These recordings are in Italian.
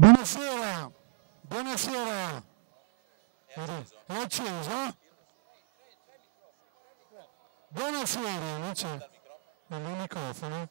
Buonasera, buonasera. È acceso? Buonasera, non c'è. Il microfono.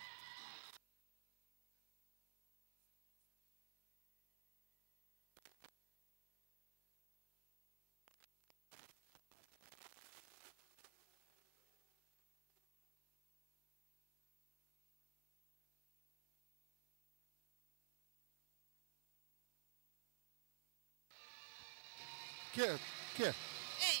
Chi è? Chi è? Ehi,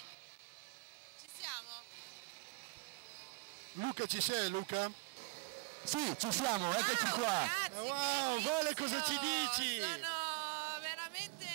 ci siamo? Luca ci sei Luca? Sì, ci siamo, eccoci Wow, qua. ragazzi, Wow, che Vale, cosa ci dici? Sono veramente...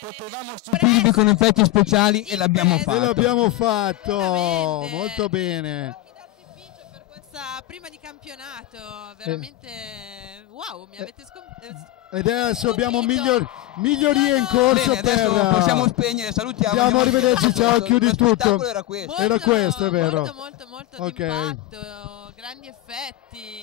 Potevamo stupirvi con effetti speciali e l'abbiamo E fatto. l'abbiamo fatto, Veramente. molto bene. Occhi d'artificio per questa prima di campionato, Eh. veramente wow, mi avete scom- eh, Ed adesso abbiamo miglior- migliorie in corso Bene, per... possiamo spegnere, salutiamo. Andiamo, arrivederci, ciao, chiudi tutto. era questo. molto, Era questo, è vero. Molto, molto, molto Ok. d'impatto, grandi effetti.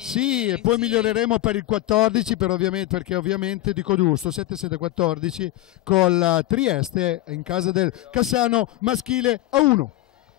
Sì, e poi Sì. miglioreremo per il 14 per ovviamente, perché ovviamente dico giusto, 7-7-14 col Trieste in casa del Cassano maschile a 1.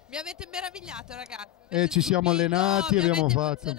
Mi avete meravigliato, ragazzi. E ci siamo allenati, abbiamo fatto.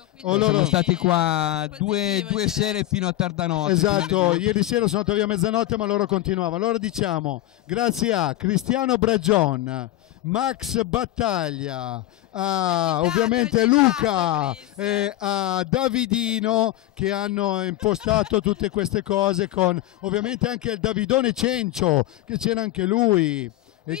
Oh, loro- Siamo stati qua due, due sere fino a tarda notte. Esatto, ieri sera sono andato via a mezzanotte ma loro continuavano. Allora diciamo grazie a Cristiano Bragion, Max Battaglia, a ovviamente Luca e a Davidino che hanno impostato tutte queste cose con ovviamente anche il Davidone Cencio che c'era anche lui. E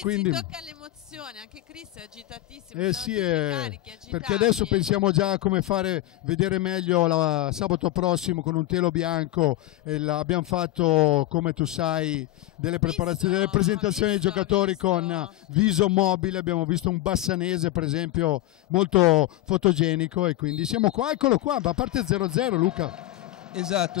quindi... tocca l'emozione, anche Chris è agitatissimo. Eh sì, eh, perché adesso pensiamo già a come fare vedere meglio la- sabato prossimo con un telo bianco. e la- abbiamo fatto, come tu sai, delle preparazioni, delle Visto, presentazioni dei visto, giocatori visto. con viso mobile. Abbiamo visto un bassanese, per esempio, molto fotogenico. E quindi siamo qua, eccolo qua. Ma a parte 0-0, Luca. Esatto,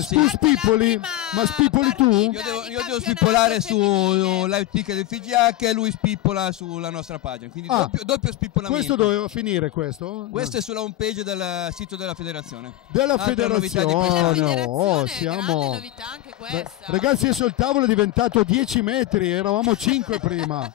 sì. Tu spipoli? Ma spipoli tu? Io devo, io devo spippolare su live ticket del FGH e lui spippola sulla nostra pagina. Quindi Ah. doppio, doppio spippolamento. Questo doveva finire, questo? Questo è sulla home page del sito della federazione. Della Altra federazione. Della oh, federazione, grande siamo... novità anche questa. Ragazzi, adesso il tavolo è diventato 10 metri, eravamo 5 prima.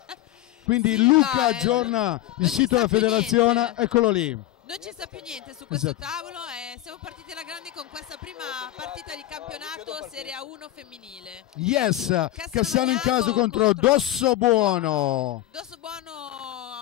Quindi Sì, Luca vai. aggiorna il sito della federazione, niente. eccolo lì. Non ci sta più niente su questo Esatto. tavolo e siamo partiti alla grande con questa prima partita di campionato Serie A1 femminile. Yes, Cassano in Mariano caso contro contro- Dosso Buono. Dosso Buono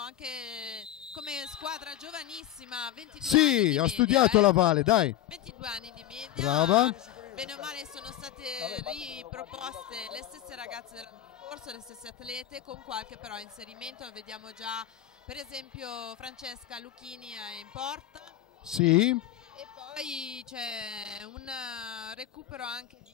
anche come squadra giovanissima, 22 anni Sì, ha studiato eh. la Valle, dai. 22 anni di media. Brava. Bene o male sono state riproposte le stesse ragazze dell'anno scorso, le stesse atlete, con qualche però inserimento. Vediamo già per esempio Francesca Lucchini è in porta. Sì, E poi c'è un eh, recupero anche di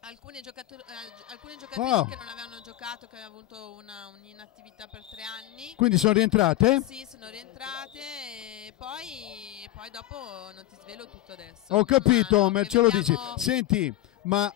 alcune, giocatori, eh, alcune giocatrici Ah. che non avevano giocato, che avevano avuto una, un'inattività per tre anni. quindi sono rientrate? Sì, sono rientrate e poi, e poi dopo non ti svelo tutto adesso. Ho capito, Ma ce lo dici. Senti, ma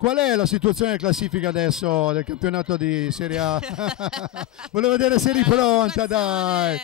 qual è la situazione di classifica adesso del campionato di Serie A? Volevo vedere se eri La pronta, dai.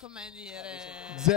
Come dire...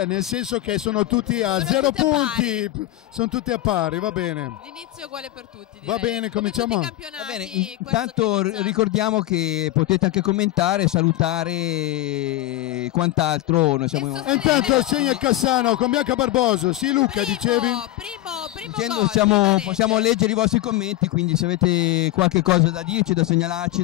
Nel senso che sono tutti a Sono zero a punti, sono tutti a pari, va bene. L'inizio è uguale per tutti. Va direi. bene, Come cominciamo. Va bene, intanto ricordiamo che potete anche commentare, salutare e quant'altro. Noi siamo E E intanto segna Cassano con Bianca Barboso. Sì, Luca, primo, dicevi? Primo, primo dicendo gol, possiamo, finalmente. possiamo leggere i vostri commenti, quindi se avete qualche cosa da dirci, da segnalarci,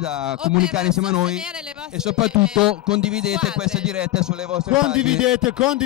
da O comunicare insieme a noi e soprattutto condividete squadre. questa diretta sulle vostre pagine. Condividete, condividete,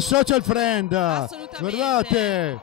social friend. Assolutamente. Guardate.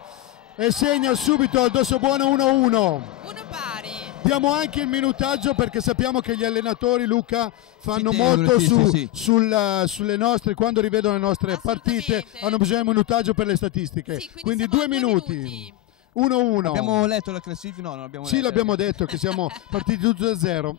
E segna subito al Dosso Buono 1-1. Uno pari. Diamo anche il minutaggio perché sappiamo che gli allenatori, Luca, fanno Ci molto sì, su- sì, sì. sul- sulle nostre, quando rivedono le nostre partite, hanno bisogno di minutaggio per le statistiche. Sì, quindi quindi due minuti. minuti. 1-1. Abbiamo letto la classifica? No, non abbiamo Sì, letto. l'abbiamo detto che siamo partiti tutti da zero.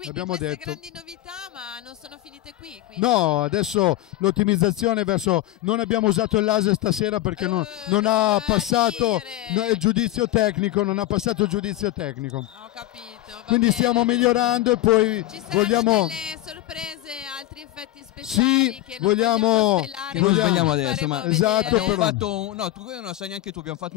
Quindi L'abbiamo queste detto. grandi novità, ma non sono finite qui. quindi- No, adesso l'ottimizzazione verso... Non abbiamo usato il laser stasera perché non, Eh, non ha a passato no, il giudizio tecnico, non ha passato il giudizio tecnico. Ho capito. Quindi bene. stiamo migliorando e poi Ci vogliamo... delle sorprese, altri effetti Sì, che vogliamo- Che non Vogliamo- svegliamo adesso, ma. Esatto, abbiamo però- fatto un, no, tu non lo sai neanche tu, abbiamo fatto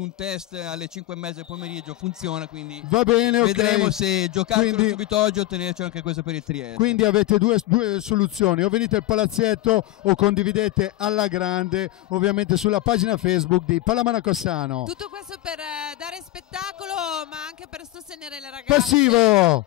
un test alle 5 e mezza del pomeriggio, funziona, quindi Va bene, vedremo se giocarlo Quindi- subito oggi o ottenerci anche questo per il Trieste. Quindi avete due, due soluzioni, o venite al palazzetto o condividete alla grande, ovviamente sulla pagina Facebook di Palamana Cossano. Tutto questo per eh, dare spettacolo, ma anche per sostenere le ragazze. Passivo,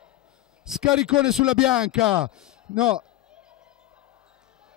scaricone sulla bianca, no.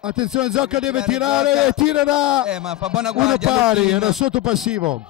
Attenzione, Zocca deve tirare e tirerà Eh, ma fa buona uno guardia. pari, Lottin. era sotto passivo.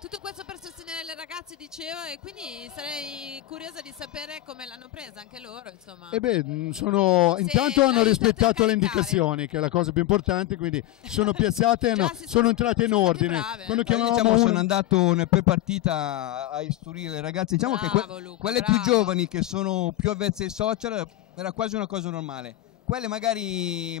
Tutto questo per sostenere le ragazze, dicevo, e quindi sarei curiosa di sapere come l'hanno presa anche loro, insomma. E beh, mh, sono, intanto hanno rispettato le indicazioni, che è la cosa più importante, quindi sono piazzate, no, sono, sono- entrate in ordine. Quando Io, chiamavamo diciamo, uno- sono andato nel pre-partita a istruire le ragazze. Diciamo che que- Bravo, Luca, quelle bravo. più giovani che sono più avvezze ai social era quasi una cosa normale. Quelle magari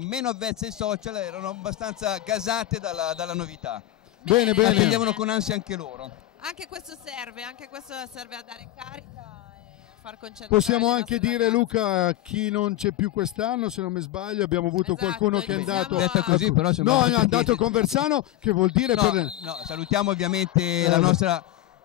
meno avvezze ai social erano abbastanza gasate dalla, dalla novità. Bene, bene. Attendevano con ansia anche loro. Anche questo serve, anche questo serve a dare carica e far concentrare Possiamo anche dire. Luca, chi non c'è più quest'anno, se non mi sbaglio, abbiamo avuto Esatto, qualcuno che è iniziamo andato... a- così, però No, è andato con Versano, che vuol dire No, per... no, salutiamo ovviamente Eh, la nostra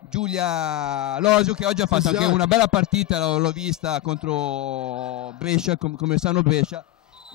Giulia Losio che oggi ha fatto Esatto. anche una bella partita, l'ho, vista contro Brescia, com- come sanno Brescia,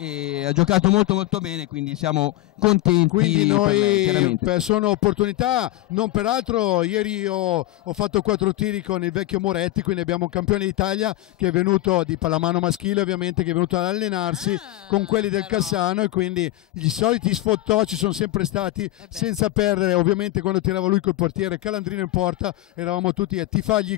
e ha giocato molto molto bene, quindi siamo contenti Quindi per lei, noi chiaramente. beh, sono opportunità, non peraltro ieri ho, ho fatto quattro tiri con il vecchio Moretti, quindi abbiamo un campione d'Italia che è venuto di pallamano maschile ovviamente, che è venuto ad allenarsi Ah, con quelli del però. Cassano e quindi i soliti sfottò ci sono sempre stati Eh senza perdere, ovviamente quando tirava lui col portiere Calandrino in porta eravamo tutti a tifargli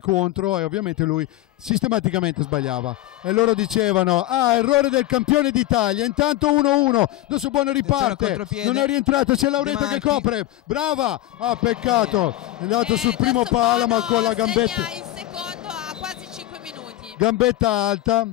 contro e ovviamente lui sistematicamente sbagliava. E loro dicevano ah errore del campione d'Italia intanto 1-1 adesso buono riparte. non è rientrato c'è Lauretta che copre. Brava! Ah peccato. È andato sul primo palo ma con la gambetta. Il secondo a quasi 5 minuti. gambetta alta.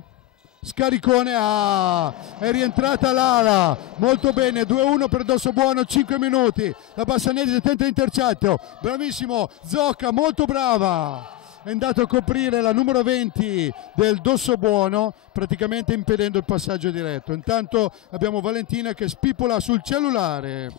Scaricone ah, è rientrata l'ala molto bene 2-1 per Dosso Buono 5 minuti. La Bassanese tenta intercetto. Bravissimo. Zocca molto brava è andato a coprire la numero 20 del Dosso Buono praticamente impedendo il passaggio diretto. Intanto abbiamo Valentina che spipola sul cellulare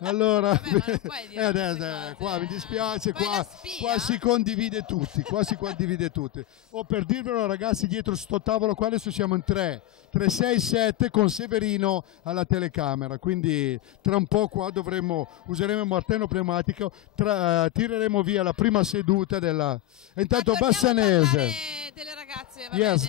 allora Vabbè, ma non puoi dire eh, adesso, eh, qua mi dispiace Poi qua, qua si condivide tutti qua si condivide tutti. O per dirvelo ragazzi dietro sto tavolo qua adesso siamo in 3 3 6 7 con Severino alla telecamera. Quindi tra un po' qua dovremmo useremo il martello pneumatico tra- eh, tireremo via la prima seduta della e intanto Bassanese delle ragazze, Yes,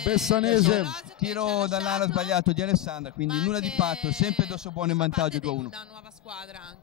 ci Tiro dall'ala sbagliato di Alessandra, quindi nulla di fatto, sempre Dosso Buono in vantaggio parte di 2-1. Una nuova squadra anche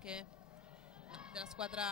della squadra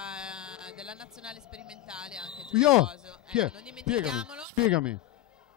eh, della nazionale sperimentale anche io Rosio. chi è? Ecco, non spiegami dimentichiamolo. spiegami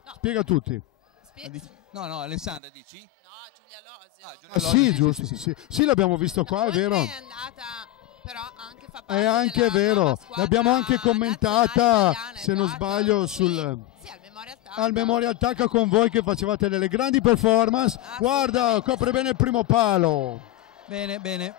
No. spiega a tutti Spie- No, no, Alessandra dici? no, Giulia Losio. Ah, Giulia ah Losio, sì giusto sì, sì, sì. l'abbiamo visto qua è vero è andata però anche fa parte È anche della vero, l'abbiamo anche commentata, italiana, se non esatto. sbaglio, Sì, sul- sì, al Memorial Tacca. al Memorial Tacca con voi che facevate delle grandi performance. Guarda, copre bene il primo palo. Bene, bene.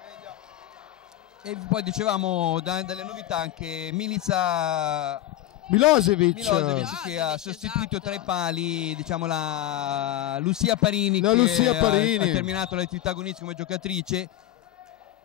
E poi dicevamo da- dalle novità anche Milica Milosevic, Milosevic che ha sostituito esatto. tra i pali diciamo la Lucia Parini La che Lucia ha- Parini. ha, terminato l'attività agonistica come giocatrice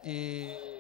e,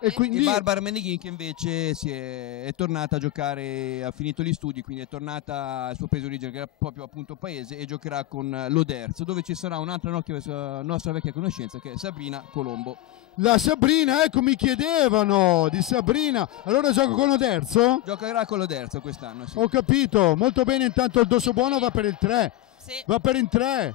e quindi e Barbara Meneghin che invece si è, è tornata a giocare, ha finito gli studi, quindi è tornata al suo paese origine che era proprio appunto paese e giocherà con l'Oderzo dove ci sarà un'altra nostra, nostra vecchia conoscenza che è Sabrina Colombo. la Sabrina, ecco mi chiedevano di Sabrina. Allora gioco con Oderzo? Giocherà con l'Oderzo quest'anno, sì. Ho capito, molto bene, intanto il dosso buono va per il 3. Sì. Va per il 3.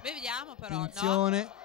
Vediamo però, no?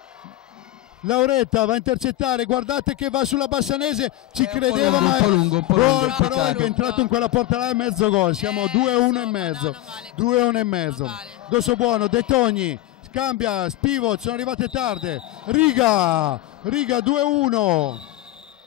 Lauretta va a intercettare, guardate che va sulla Bassanese, ci po' credeva lungo, ma un po' lungo, un po' gol però è entrato in quella porta là e mezzo gol, siamo Eh, 2-1 e insomma, mezzo, no, non vale. 2-1 e mezzo. Vale. Dosso buono, De Togni, cambia, Spivot, sono arrivate tarde, Riga, Riga 2-1.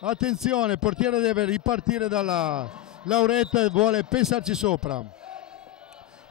Attenzione, il portiere deve ripartire dalla Lauretta e vuole pensarci sopra.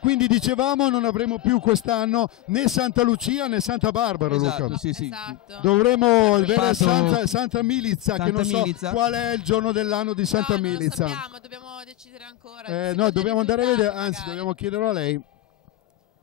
Quindi dicevamo non avremo più quest'anno né Santa Lucia né Santa Barbara, Esatto, Luca. sì, sì. Esatto. Dovremmo avere Santa, Santa Milizza, che Santa non so Milizza. qual è il giorno dell'anno di Santa no, non lo sappiamo, dobbiamo decidere ancora. Eh, no, dobbiamo andare a vedere, anzi magari. dobbiamo chiederlo a lei.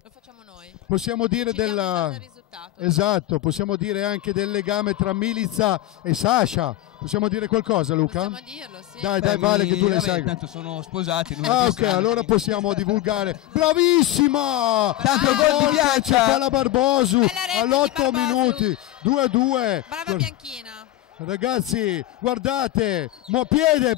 Lo facciamo noi. Possiamo dire Ci della... risultato. Esatto, possiamo dire anche del legame tra Milizza e Sasha. Possiamo dire qualcosa, Luca? Possiamo dirlo, sì. Dai, Beh, dai, Vale, mi- che tu vabbè, sai. Tanto sono sposati. non Ah, ok, allora possiamo divulgare. Bravissima! Tanto Che gol di Bianca! C'è la Barbosu Bella rete di all'8 Barbosu. minuti, 2-2. Brava Bianchina. Ragazzi, guardate, mo piede,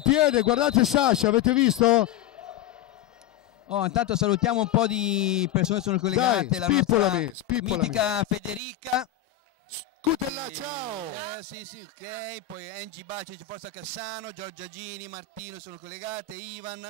piede, guardate Sasha, avete visto? Oh, intanto salutiamo un po' di persone che sono collegate. Dai, la spippolami, spippolami. mitica Federica. Scutella, Eh, ciao! eh, sì, sì, ok. Poi Angie Baci, Forza Cassano, Giorgia Gini, Martino sono collegate, Ivan.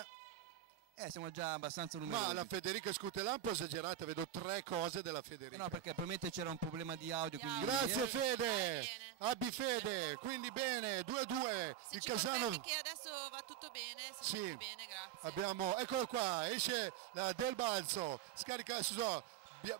Eh, siamo già abbastanza numerosi. Ma la Federica Scutelan un po' esagerata, vedo tre cose della Federica. No, perché probabilmente c'era un problema di audio. Di quindi- Grazie Fede, bene. abbi fede, quindi bene, 2-2, Se il ci Casano... che adesso va tutto bene, Sì. sente bene, grazie. Abbiamo, eccolo qua, esce la Del Balzo, scarica su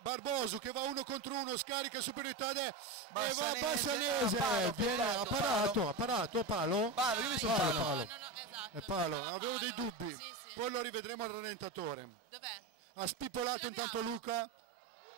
Barboso che va uno contro uno, scarica superiorità de- e va Bassanese, Bassanese, a palo, viene palo, a parato, a parato, a palo. Palo, io mi sono Palo, palo. palo. No, no, esatto. È palo, avevo dei dubbi, Sì, sì. Poi lo rivedremo al rallentatore. Dov'è? Ha spippolato Ce intanto. Luca.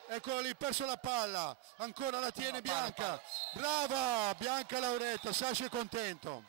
Eccolo lì, perso la palla, ancora la tiene No, palla, Bianca. Brava, Bianca Lauretta, Sasha è contento.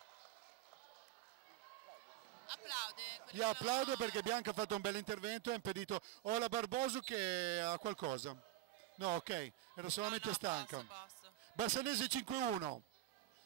Applaude. applaudo avevano- perché Bianca ha fatto un bel intervento e ha impedito o la Barboso che ha qualcosa. No, ok, era solamente No, no, stanca. Bassanese 5-1.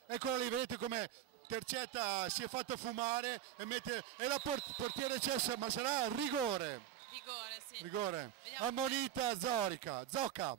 Eccola lì, vedete come Tercetta si è fatta fumare e, mette, e la port- portiere cessa, ma sarà rigore. Rigore, sì. Rigore. Vediamo. Ammonita Zorica. Zocca.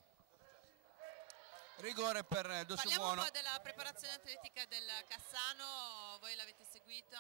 Rigore per Dosso Parliamo Buono. un po' della preparazione atletica del Cassano, voi l'avete seguito?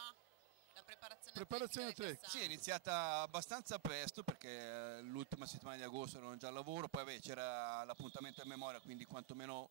La preparazione, Preparazione atletica atletica. Sì, è iniziata abbastanza presto perché eh, l'ultima settimana di agosto erano già al lavoro, poi c'era l'appuntamento a memoria, quindi quantomeno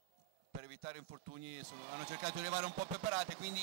per evitare infortuni sono- hanno cercato di arrivare un po' preparate, quindi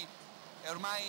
è ormai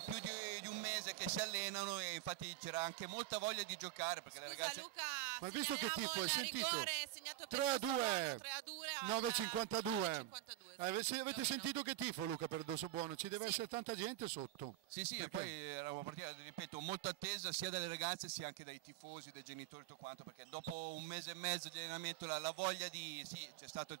più di, di un mese che si allenano e infatti c'era anche molta voglia di giocare perché le Scusa ragazze... Luca, Ma hai visto che tipo, hai sentito? segnato per 3 a Dosso Buono, 2. 3 a 2 al- 9.52. 9.52, Eh, avete- avete sentito che tifo Luca per Dosso Buono? Ci deve Sì. essere tanta gente sotto. Sì, sì, Perché? e poi era una partita, ripeto, molto attesa sia dalle ragazze sia anche dai tifosi, dai genitori e tutto quanto, perché dopo un mese e mezzo di allenamento la, la voglia di... sì, c'è stato il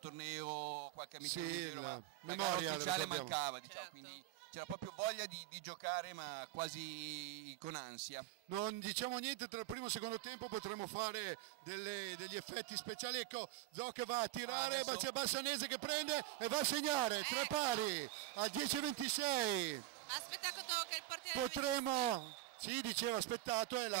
torneo, qualche amico Sì, in giro, la ma la memoria, ufficiale mancava, diciamo, Certo. quindi c'era proprio voglia di, di giocare ma quasi con ansia. Non diciamo niente tra il primo e il secondo tempo, potremo fare delle- degli effetti speciali. Ecco, Zocca va a tirare, ma c'è Bassanese che prende e va a segnare. Tre Ecco. pari al 10-26. Aspettato che il portiere Potremo, sì, diceva aspettato e l'ha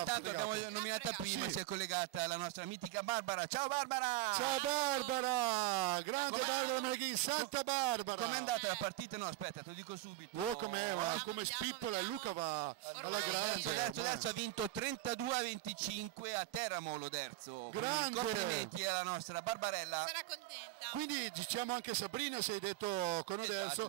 Intanto abbiamo nominata prima, Sì. si è collegata la nostra mitica Barbara. Ciao Barbara! Ciao Barbara, grande Com'è- Barbara Melghin, Santa Barbara. Com'è andata la partita? No, aspetta, te lo dico subito. Oh, com'è, ma come spippola e. Luca va alla grande. Adesso, adesso, ormai. adesso ha vinto 32 a 25 a Teramo Loderzo. Grande! Complimenti alla nostra Barbarella. Sarà contenta. Quindi diciamo anche Sabrina, sei detto con Oderso. Esatto,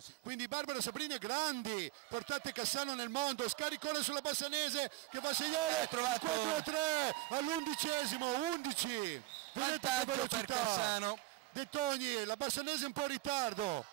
sì. Quindi Barbara e Sabrina grandi. Portate Cassano nel mondo. Scaricone sulla Bassanese che va a segnare. Ha trovato- 4 a 3 all'undicesimo. 11. Vedete che velocità. De Togni, la Bassanese un po' in ritardo.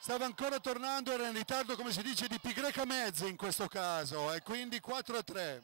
Stava ancora tornando, era in ritardo come si dice di pi greca mezza in questo caso. E quindi 4 a 3.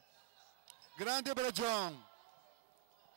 Grande Bragion.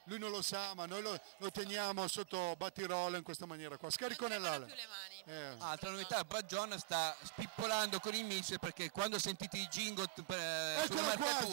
Lui non lo sa, ma noi lo, lo teniamo sotto battirolo in questa maniera qua. Scarico Non tremano nell'ala. più le mani. Eh. Altra novità, Bagion sta spippolando con il mix perché quando sentite i jingle per, eh, Eccolo qua,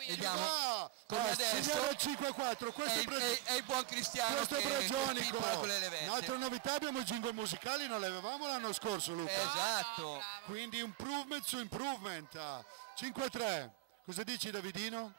Ci Vediamo. va! Come Ah, adesso. segnala il 5-4, è, questo è, il- è- è il buon Cristiano questo che, Bragionico. Un'altra novità abbiamo i jingle musicali, non le avevamo l'anno scorso Luca. Eh, Esatto. No, no, bravo. Quindi improvement su improvement. Ah, 5-3. Cosa dici Davidino?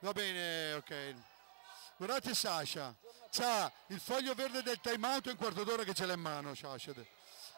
Va bene, ok. Guardate Sasha. C'ha il foglio verde del time out e un quarto d'ora che ce l'ha in mano Sasha.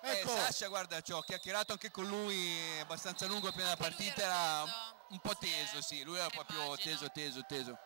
Ecco, Eh, Sasha, guarda, ci ho chiacchierato anche con lui abbastanza lungo prima della partita, era un po' Sì, teso, sì, lui era proprio immagino. teso, teso, teso.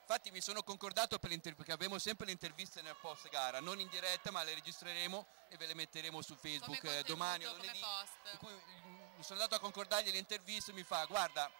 Infatti mi sono concordato per l'intervista, perché abbiamo sempre le interviste nel post gara, non in diretta ma le registreremo e ve le metteremo su Facebook Come eh, domani o lunedì. come post. Per cui, mm, mi sono andato a concordargli le interviste e mi fa, guarda,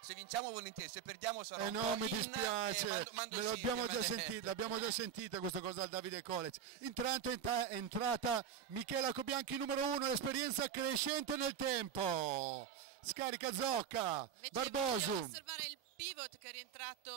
se vinciamo volentieri, se perdiamo sarà Eh un no, po' mi in, dispiace, e mando, mando il l'abbiamo già, sentita, l'abbiamo già sentita questa cosa al Davide College. Intanto è entra- è entrata Michela Cobianchi numero uno, l'esperienza crescente nel tempo. Scarica Zocca, Invece Barbosu. osservare il pivot che è rientrato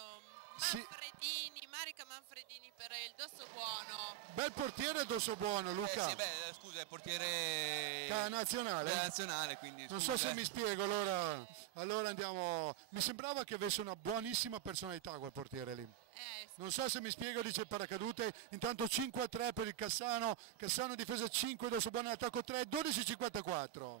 um, Sì. Manfredini, Marica Manfredini per il dosso buono. Bel portiere Dosso Buono, Eh, Luca. sì, beh, scusa, è portiere Ca- nazionale? della nazionale, quindi Non so se eh. mi spiego, allora, allora andiamo. Mi sembrava che avesse una buonissima personalità quel portiere lì. Eh, sì. Non so se mi spiego, dice il paracadute. Intanto 5 a 3 per il Cassano. Cassano difesa 5, Dosso Buono attacco 3, 12-54.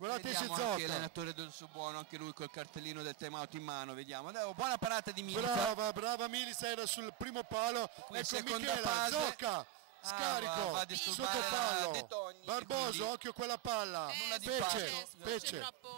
Guardate se Vediamo anche l'allenatore del Subuono, anche lui col cartellino del time out in mano, vediamo. Adesso, buona parata di Milica. Brava, brava Milisa era sul primo palo. Qui ecco seconda Michela, fase. Zocca. Scarico, va- va a sotto disturbare la fallo. De Togni, Barboso, quindi- occhio a quella palla. Eh, nulla di scusa, Pece, Pece. troppo,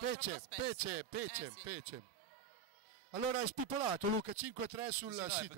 Pece, troppo. Pece, Pece, Eh, sì. Pece. Allora è spippolato Luca 5-3 sul Sì, no, è sito.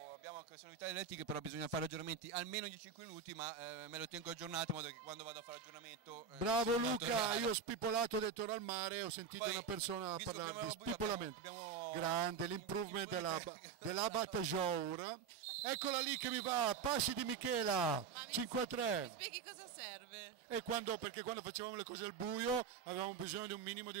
Che abbiamo anche queste novità elettriche, però bisogna fare aggiornamenti almeno di 5 minuti, ma eh, me lo tengo aggiornato in modo che quando vado a fare aggiornamento... eh, Bravo Luca, io ho spippolato detto al mare, ho sentito Poi, una persona che parlare di abbiamo- spippolamento. abbiamo- Grande, l'improvement della, dell'Abat Jour. Eccola lì che mi va, passi di Michela, Ma mi- 5-3. Mi spieghi cosa serve? E quando, perché quando facevamo le cose al buio avevamo bisogno di un minimo di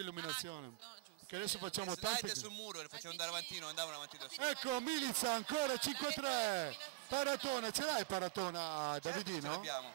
illuminazione. Ah, no. Che adesso facciamo Le slide sul muro, le facevano andare avanti, non andavano avanti da soli. Ecco Milica ancora 5-3. Paratona, ce l'hai paratona Certo, ce Davidino? l'abbiamo.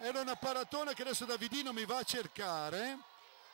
Era una paratona che adesso Davidino mi va a cercare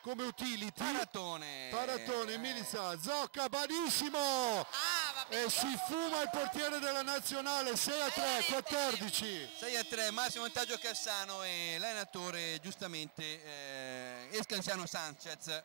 come utility. Paratone. Paratone, Eh, Milica, Zocca, benissimo! Ah. E si fuma il portiere della nazionale, 6 a 3, 14. 6 a 3, Massimo Vantaggio Cassano e l'allenatore giustamente eh, Escanziano Sanchez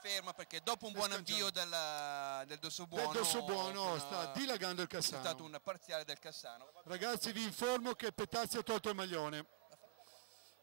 ferma perché dopo un buon avvio della- del Dosso Buono Del Dosso Buono con, sta eh, dilagando il c'è stato Cassano. un parziale del Cassano. Ragazzi vi informo che Petazzi ha tolto il maglione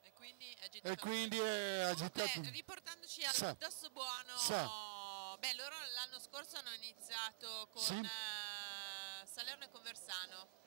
E quindi è agitato. e quindi è agitato. Comunque, riportandoci al Sa. dosso buono, Sa. beh, loro l'anno scorso hanno iniziato con Sì. eh, Salerno e Conversano.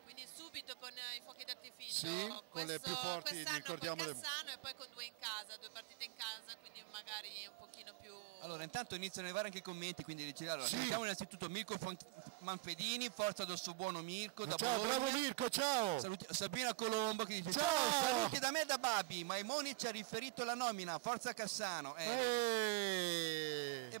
Quindi subito con eh, i fuochi d'artificio. Sì, con le più forti, ricordiamole. con Cassano e poi con due in casa, due partite in casa, quindi magari un pochino più... Allora intanto iniziano ad arrivare anche i commenti, quindi dice, allora, Sì. innanzitutto Mirko Fon- Manfredini, forza Dosso Buono Mirko da Ciao, Bologna. bravo Mirko, ciao! Saluti- Sabina Colombo che dice Ciao! ciao, saluti da me e da Babi, Maimoni ci ha riferito la nomina, forza Cassano. Eh, Eh. E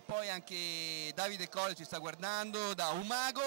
poi anche Davide Colle ci sta guardando da Umago,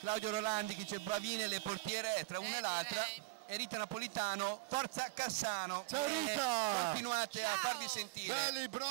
Claudio Rolandi che dice bravine le portiere eh, tra una Eh, e l'altra direi. E Rita Napolitano, forza Cassano. Ciao, Eh, Rita! continuate a Ciao! farvi sentire. Belli bro-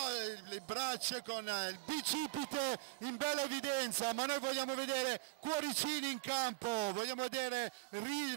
le braccia con eh, il bicipite in bella evidenza, ma noi vogliamo vedere cuoricini in campo, vogliamo vedere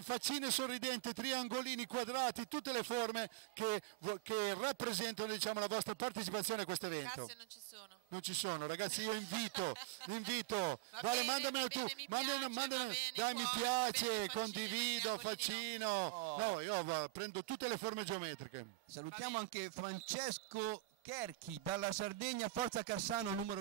faccine sorridenti, triangolini, quadrati, tutte le forme che, che rappresentano diciamo, la vostra partecipazione a questo evento. Casse non ci sono. Non ci sono, ragazzi, io invito, invito. Va Vale, bene, mandamela va tu, bene, mi mandamela, piace, va bene, dai mi cuore, piace, bene, condivido, faccino. No, io va, prendo tutte le forme geometriche. Salutiamo anche Francesco Cherchi dalla Sardegna, Forza Cassano numero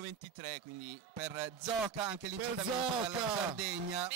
23, quindi per Zoca anche l'incitamento dalla Sardegna.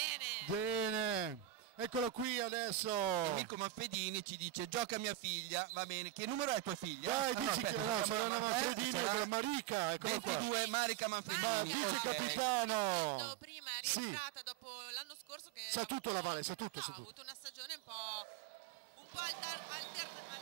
Bene. Eccolo qui adesso. Mirko Manfredini ci dice gioca mia figlia, va bene, che numero è tua figlia? Dai, Ah, no, dici aspetta, che no, sarà una eh, Manfredini, sarà quella Marica, eccola qua. 22 Marica Ma Manfredini. vice ok. capitano. prima è Sì. rientrata dopo l'anno scorso che Sa ha tutto avuto- la Vale, sa tutto, no, sa ha tutto. avuto una stagione un po', un po' alter- alterna-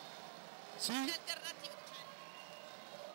Sì, alternativa, cioè,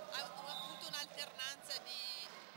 ha, ha avuto un'alternanza di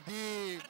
di...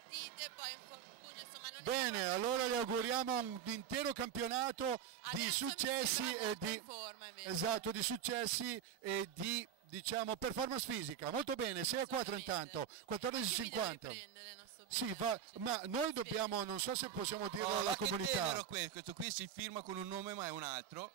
Bene, allora le auguriamo un intero campionato di Adesso mi successi e di... in forma, invece. Esatto, di successi e di diciamo performance fisica. Molto bene, 6 a 4 Assolutamente. intanto, Anche mi devo 14.50. riprendere, non so Sì, bene, va, ma noi dobbiamo, non so se possiamo dirlo Oh, alla ma che comunità. tenero questo, questo qui si firma con un nome ma è un altro.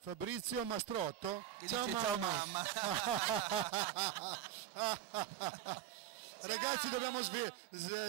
Fabrizio Mastrotto. Che dice ciao mamma. Ragazzi dobbiamo sve-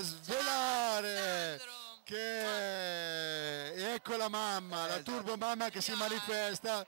svelare che ecco la mamma, la Esatto. turbo mamma che si manifesta.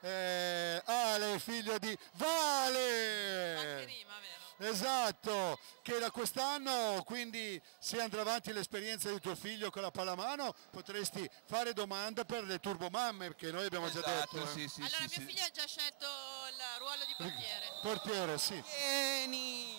Eh, Ale, figlio di Vale. rima? Esatto, che da quest'anno quindi se andrà avanti l'esperienza di tuo figlio con la pallamano potresti fare domanda per le turbomamme che noi abbiamo già Esatto, detto. eh. sì, sì, allora sì, mio sì. figlio ha già scelto il ruolo di portiere. Portiere, sì. Vieni!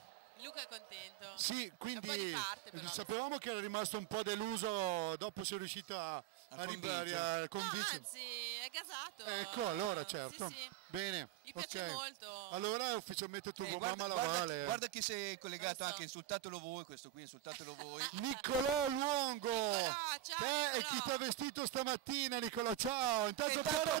Luca è contento. Sì, È quindi parte, però. sapevamo che era rimasto un po' deluso, dopo sei riuscito a, a, ri- convincere. a No, convincere. anzi, è gasato. Ecco, allora certo. Sì, sì. Bene. Gli piace ok. molto. Allora è ufficialmente Eh, turbo guarda, mamma la guarda- Vale. guarda chi si è collegato so. anche, insultatelo voi, questo qui insultatelo voi. Niccolò Luongo, Nicolò, ciao, te e Nicolò. chi ti ha vestito stamattina Niccolò, ciao, intanto Paratona,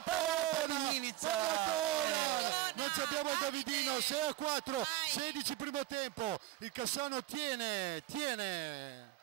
Paratona, non ci abbiamo il. Davidino, 6 a 4, Vai. 16 primo tempo, il Cassano tiene, tiene,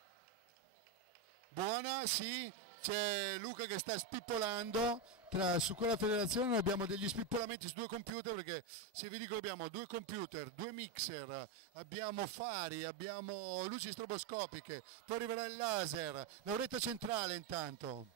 buona, sì, c'è Luca che sta spippolando, tra, su quella federazione noi abbiamo degli spippolamenti su due computer perché se vi dico abbiamo due computer, due mixer, abbiamo fari, abbiamo luci stroboscopiche, poi arriverà il laser, l'auretta centrale intanto.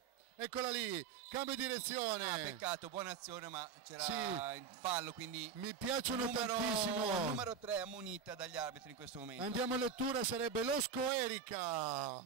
eccola lì, cambio direzione. Ah, peccato, buona azione, ma c'era Sì. il fallo, quindi Mi piacciono numero, tantissimo. numero 3 ammonita dagli arbitri in questo momento. Andiamo a lettura, sarebbe lo Scoerica.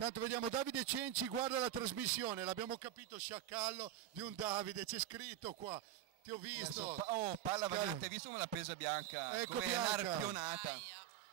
Tanto vediamo Davide Cenci, guarda la trasmissione, l'abbiamo capito, sciacallo di un Davide, c'è scritto qua. Ti ho Adesso visto. pa- oh, palla vagante, hai visto come l'ha presa bianca? Ecco come è Bianca. narpionata. Aia.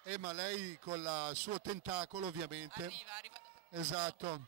Eh, ma lei con la- il suo tentacolo ovviamente. Arriva, arriva. Esatto.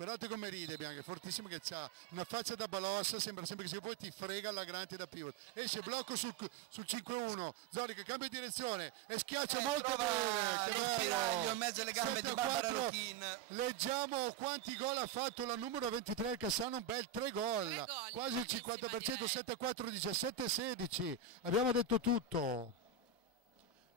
Guardate come ride Bianca, è fortissimo che ha una faccia da balossa, sembra sempre che se poi ti frega alla grande da pivot. Esce blocco sul, sul 5-1, Zoli che cambia direzione e schiaccia Eh, molto bene. Che lo bello. in mezzo alle gambe di 7-4. Barbara Lochin. Leggiamo quanti gol ha fatto la numero 23 il Cassano, un bel 3 gol, Tre gol, quasi il buonissima 50%, direi. 7-4, 17-16. Abbiamo detto tutto.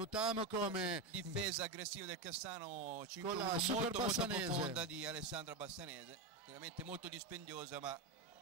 Notiamo come Difesa aggressiva del Cassano 5 Con la molto, super molto Bassanese. profonda di Alessandra Bassanese. Chiaramente molto dispendiosa, ma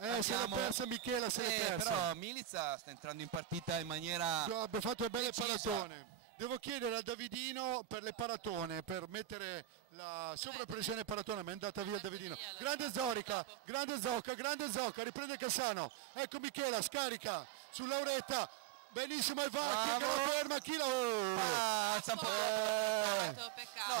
eh, se l'è abbiamo- persa Michela, se l'è Eh, persa. però Milica sta entrando in partita in maniera Abbiamo fatto belle Decisa. paratone. Devo chiedere a Davidino per le paratone, per mettere la sovrappressione paratone, ma è andata via Davidino. l'ha Grande Zorica, grande Zocca, grande Zocca, riprende Cassano. Ecco Michela, scarica su Lauretta. Benissimo il VAR, che la ferma, chi la... Ah, alza un po'. Peccato, peccato.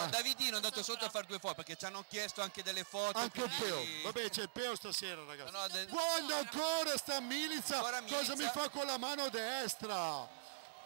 No, Davidino è andato sotto a fare due foto perché ci hanno chiesto anche delle foto. Anche il quindi- Peo, vabbè c'è il Peo stasera ragazzi. No, no, de- Quando ancora sta Miliza, Ancora cosa Milica. mi fa con la mano destra?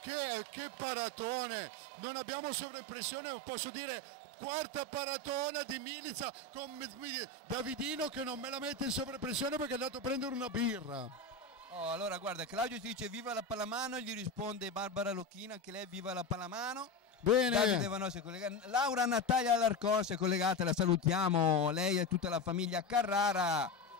Che, che paratone, non abbiamo sovraimpressione, posso dire quarta paratona di Miliza con Davidino che non me la mette in sovraimpressione perché è andato a prendere una birra. Oh, allora guarda, Claudio ti dice viva la pallamano, gli risponde Barbara Locchina che lei viva la pallamano. Davide Bene, Vanò si è collegato. Laura Natalia Alarcon si è collegata, la salutiamo, lei e tutta la famiglia Carrara.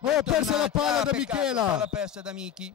oh, ha perso la palla da Michela. Palla persa da Miki.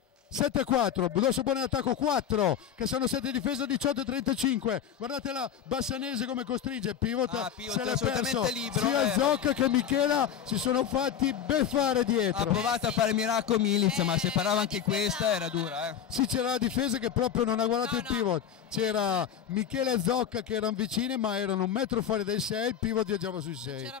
7-4, Budosso buono in attacco 4, che sono 7 difesa 18-35. Guardate la Bassanese come costringe, pivota, Ah, pivota se l'è perso. libero, Sia eh. Zocca che Michela si sono fatti beffare Ha dietro. provato a fare miracolo Miliz, ma Eh, se parava la anche questa era dura. Eh. Sì, c'era la difesa che proprio non ha guardato No, il no. pivot. C'era Michele e Zocca che erano vicini, ma erano un metro fuori dai 6, il pivot viaggiava sui 6. C'era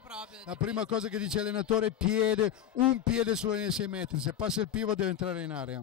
proprio. La prima cosa che dice l'allenatore è piede, un piede sulla linea 6 metri, se passa il pivot deve entrare in area.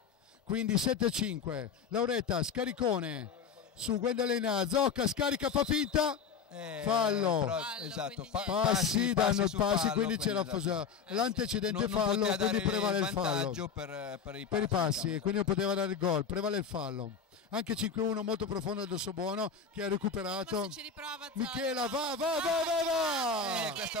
Quindi 7-5, Lauretta, scaricone su Gwendalena, Zocca, scarica, fa finta, Eh, Fallo. però, Fallo, esatto, fa- niente. passi, danno passi, fallo, quindi c'era esatto. l'antecedente Non- non fallo, quindi prevale il fallo. per, per i per i passi, diciamo. quindi non poteva dare il gol, prevale il fallo. Anche 5-1 molto profondo del Buono che ha recuperato. Riprova. Michela, va, va, va, va, va! Eh, questa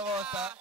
volta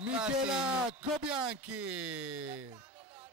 Michela Cobianchi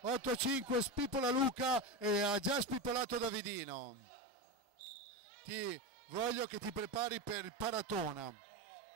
8-5 spipola Luca e ha già spipolato Davidino. Ti voglio che ti prepari per il paratona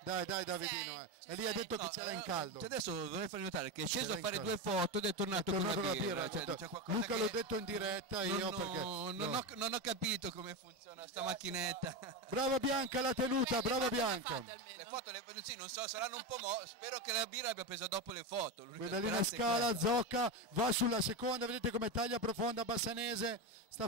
dai dai Davidino eh. E lì ha detto che No, ce l'ha in eh, caldo cioè adesso vorrei farvi notare che è sceso Ce a fare due foto ed è tornato, È tornato con la birra. Cioè, Luca l'ho detto in diretta io non, perché ho, non, no. ho, non ho capito come funziona sta macchinetta. brava Bianca la tenuta Beh, brava le foto le ha Bianca. Le foto, le, sì, non so, saranno un po' mo. Spero che la birra abbia preso dopo le foto. Guidalina scala. Zocca va sulla seconda, vedete come taglia profonda Bassanese, sta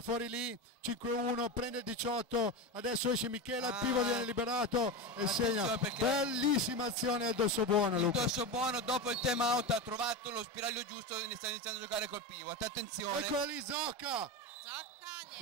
fuori lì, 5-1, prende il 18, adesso esce Michela, il Ah. pivo viene liberato e segna. Bellissima azione del dosso buono Il Luca. dorso buono dopo il time out ha trovato lo spiraglio giusto e sta iniziando a giocare col pivot. Attenzione. Eccola lì Zocca!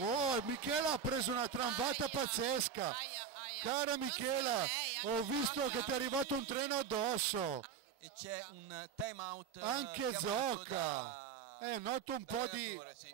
Oh, Michela ha preso una tramvata Aia, pazzesca. aia, aia. Cara Michela, ho visto Zocca. che ti è arrivato un treno addosso. E c'è un time out. Anche Zocca. Eh, noto un po' di... Sì.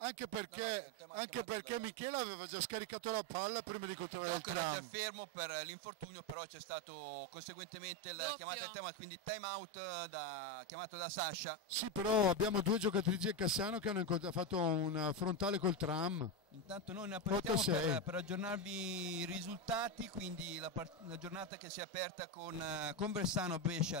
Anche No, no, perché, il tema- anche perché Michela aveva già scaricato la palla prima di controllare il Zocca era tram. fermo per l'infortunio, però c'è stato conseguentemente il Doppio. chiamata del tema, quindi time out eh, da, chiamato da Sasha. Sì, però abbiamo due giocatrici a Cassano che hanno fatto un frontale col tram. Intanto noi ne approfittiamo 8-6. per, per aggiornarvi i risultati, quindi la, part- la giornata che si è aperta con eh, Conversano Brescia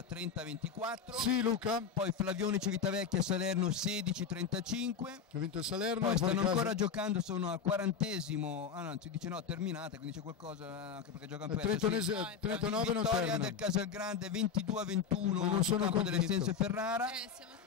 30-24, Sì, Luca, poi Flavione Civitavecchia Salerno 16-35, ha vinto il Salerno. poi stanno ancora giocando, sono al quarantesimo, ah no, si dice no, terminata, quindi c'è qualcosa anche perché sì. Trentonese- Dai, 39 non Vittoria del Casalgrande 22-21 Ma non sul sono campo convinto. dell'Estense Ferrara, Eh, siamo.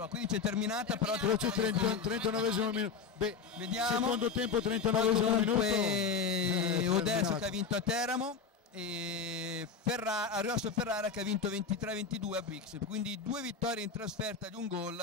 Allora, quindi c'è terminata, però 30 39 minuto. Beh, Vediamo. secondo tempo Poi 39 minuto. Eh, Odesso terminato. che ha vinto a Teramo e Ferra- Ferrara che ha vinto 23-22 a Brix, quindi due vittorie in trasferta di un gol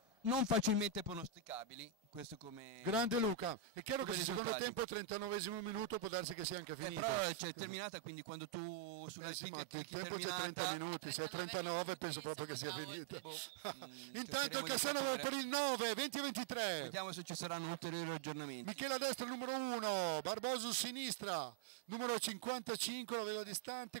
non facilmente pronosticabili. Questo come Grande Luca. È chiaro che se secondo tempo 39 minuto può darsi che sia anche Eh, finita. però c'è terminata, quindi quando tu sulla Eh sì, ma il tempo c'è terminata, 30 minuti, se è 39 penso proprio che sia finita. Intanto Cassano per il 9, 20-23. Vediamo se ci saranno ulteriori aggiornamenti. Michele a destra numero 1, Barboso sinistra, numero 55 lo vedo distante,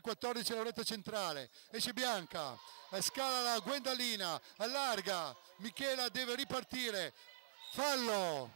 14 la rete centrale, esce Bianca, eh, scala la Gwendalina, allarga, Michela deve ripartire, fallo,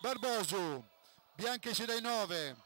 Barboso, Bianca esce dai 9,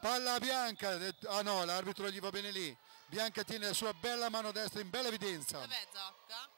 palla a Bianca, ah no l'arbitro gli va bene lì, Bianca tiene la sua bella mano destra in bella evidenza, Vabbè, Zocca.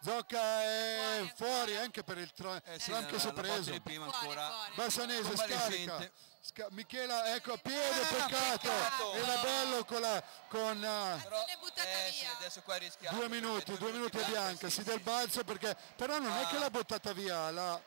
Zocca è Fuori fuori anche per il tra- Eh sì, tram che si è la parte preso. di prima Fuori, ancora. fuori. Bassanese Convalescente. scarica. Sca- Michela, ecco, a piede, Ah, peccato. peccato. Era bello con, la, con ah, Però, eh, sì, via. adesso qua rischiamo. due minuti, due minuti a bianca, si del balzo perché però non è che l'ha buttata via, la-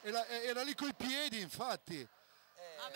era, era lì coi piedi infatti.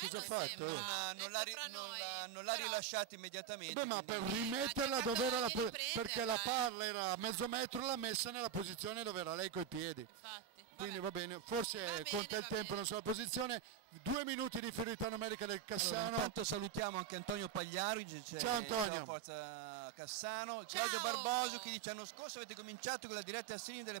Me cosa non ha fatto? Non, ha- non l'ha, non l'ha- non l'ha rilasciata immediatamente. Beh, ma per rimetterla dove era la perché la eh. palla era a mezzo metro, l'ha messa nella posizione dove era lei coi piedi. Infatti. Quindi va bene, forse Va bene, conta il tempo, bene. non so la posizione. Due minuti di inferiorità numerica del Allora, Cassano. intanto salutiamo anche Antonio Pagliari, c'è Ciao, Antonio. ciao, Forza Cassano, Ciao. Claudio Barboso che dice l'anno scorso avete cominciato con la diretta a streaming delle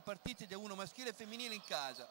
partite di uno maschile e femminile in casa,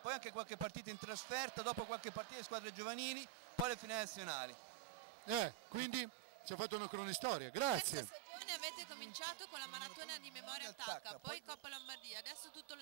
poi anche qualche partita in trasferta, dopo qualche partita di squadre giovanili, poi le finali nazionali. Eh, quindi ci ha fatto una cronistoria, Questa grazie. stagione avete cominciato con la maratona di memoria attacca, poi Coppa Lombardia, adesso tutto,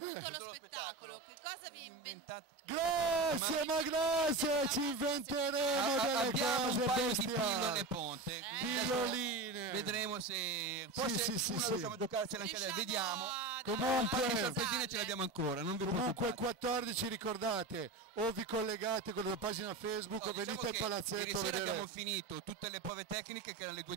tutto lo lo spettacolo. Che cosa vi inventate? Grazie, ma grazie, ci inventeremo A- delle abbiamo un cose paio di pillole bestiali. ponte, Eh. Pilloline. vedremo se forse sì, sì, una sì. riusciamo a giocarcela anche lei, Riusciamo vediamo. a Comunque- sorpresina ce l'abbiamo ancora, non vi Comunque preoccupate. 14 ricordate, o vi collegate con la pagina Facebook No, o venite diciamo al che palazzetto ieri sera vedere. abbiamo finito tutte le prove tecniche che erano le due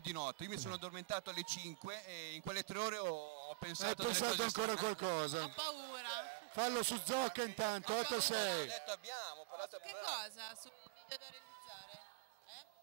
di notte. Io mi sono addormentato alle 5 e in quelle tre ore ho, ho pensato, Hai pensato ancora strane. qualcosa? Ho paura. Fallo su Zocca intanto, Ho 8-6. detto abbiamo, ho parlato Che cosa? Sul video da?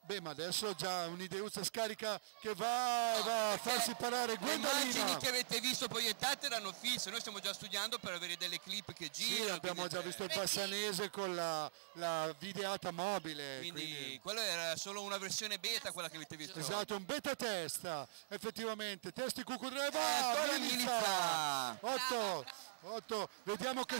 Beh, ma adesso già un'ideuzza scarica che va, e va a farsi parare Le immagini che avete visto proiettate erano fisse, noi stiamo già studiando per avere delle clip che Sì, girano. abbiamo quindi, già eh, visto il Bassanese con la, la videata mobile. Quindi, quindi- quello era solo una versione beta quella che avete visto. Esatto, un beta testa, effettivamente, testi cucudre, Eh, Milizza. Milizza. 8, 8, vediamo che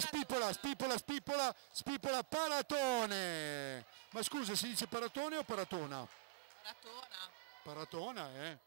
spipola, spipola, spipola, spipola Paratone. Ma scusa, si dice Paratone o Paratona? Maratona. Paratona, eh?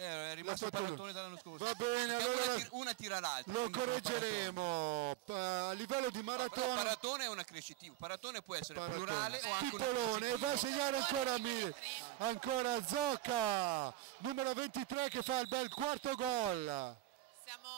Eh, è rimasto La il paratone dall'anno scorso. Va bene, Perché allora una, tir- una tira l'altra. Lo correggeremo. A livello di maratona, paratone è un accrescitivo, paratone può essere Paratone. plurale o anche e va a segnare ancora, Mi- ancora Zocca, numero 23 che fa il bel quarto gol. Siamo...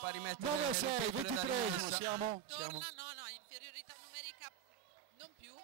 Fa rimettere 9 a il 6, ripetere la 23 rimessa. siamo? Torna, siamo. no, no,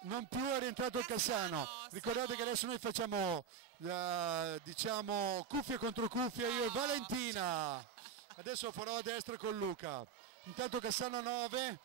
non più. È rientrato Cassano. Cassano, Ricordate che adesso noi facciamo la- diciamo cuffia contro cuffia io e No. Valentina. Adesso farò a destra con Luca. Intanto Cassano 9.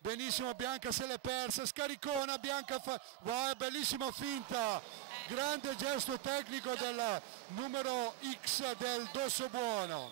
Benissimo Bianca se l'è persa, scaricona Bianca fa. Wow, bellissima finta. Grande gesto tecnico del numero X del Dosso Buono.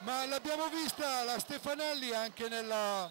Ma l'abbiamo vista la Stefanelli anche nella,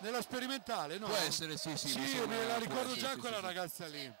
nella sperimentale, no? Può essere, sì, sì. Sì, io me la ricordo essere, già sì, quella sì, sì. ragazza lì.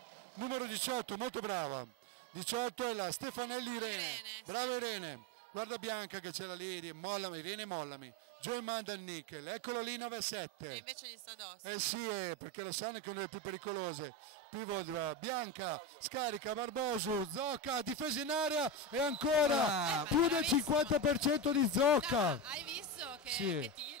Numero 18, molto brava. 18 è la Stefanelli Irene. Irene. Brava Irene. Guarda Bianca che c'era lì, di- mollami, Irene mollami. Joy manda il nickel, eccolo lì 9 a E 7. invece gli sta addosso. Eh sì, eh, perché lo sanno che è una delle più pericolose. Pivot, Bianca, scarica, Barbosu, Zocca, difesa in area e ancora Ah, più del bravissimo. 50% di Zocca. hai visto che, Sì. che tiri?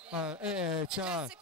Ah, eh, eh, c'ha- il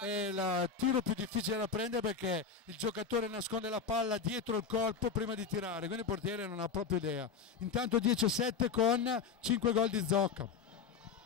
è il tiro più difficile da prendere perché il giocatore nasconde la palla dietro il colpo prima di tirare, quindi il portiere non ha proprio idea. Intanto 10-7 con 5 gol di Zocca.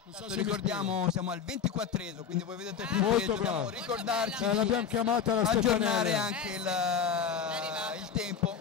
Non so se ricordiamo, siamo al 24esimo, quindi voi vedete il Molto punteggio, bravo. dobbiamo ricordarci. Eh, l'abbiamo chiamata la aggiornare Stefanelli. anche il, arrivato. il tempo.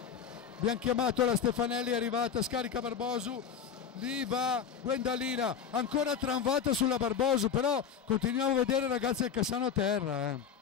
Abbiamo chiamato la Stefanelli, è arrivata, scarica Barbosu. Lì va Gwendalina, ancora tramvata sulla Barbosu, però continuiamo a vedere ragazzi il Cassano a terra. eh.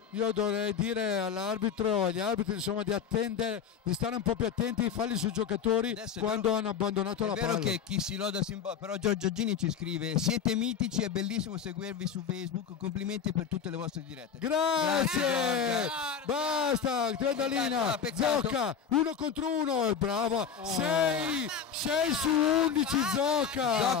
Io dovrei dire all'arbitro agli arbitri insomma di attendere, di stare un po' più attenti ai falli sui giocatori Adesso è quando vero- hanno abbandonato È la vero palla. che chi si loda si imbo- però Giorgio Gini ci scrive siete mitici, è bellissimo seguirvi su Facebook, complimenti per tutte le vostre dirette. Grazie! Grazie, Basta, peccato. Zocca, uno contro uno, bravo, 6 su 11 Zocca.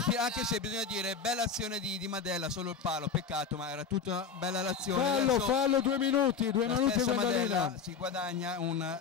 Fi- anche se bisogna dire bella azione di, di Madella, solo il palo, peccato, ma era tutta una bella l'azione. Fallo, fallo, due minuti, due la minuti Guendalina. Si guadagna una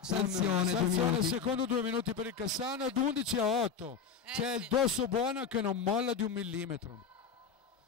sanzione, Sanzione, due secondo due minuti per il Cassano ad 11 a 8. Eh, C'è il dosso buono che non molla di un millimetro.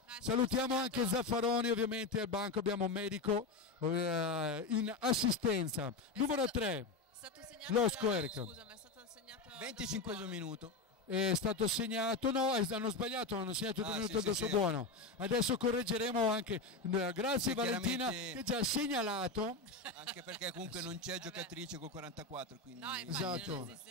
È Salutiamo anche Zaffaroni, ovviamente al banco abbiamo un medico eh, in assistenza. Numero stato- 3 è stato segnato Losco, Erika. Scusa, ma è stato segnato 25 Dosso Buono. minuto. È stato segnato, no, eh, hanno sbagliato, hanno segnato Ah, sì, al sì, dosso sì. buono. Adesso correggeremo anche, grazie Sì, Valentina che già ha segnalato. Anche perché comunque non c'è Vabbè. giocatrice col 44, quindi No, infatti Esatto. non esiste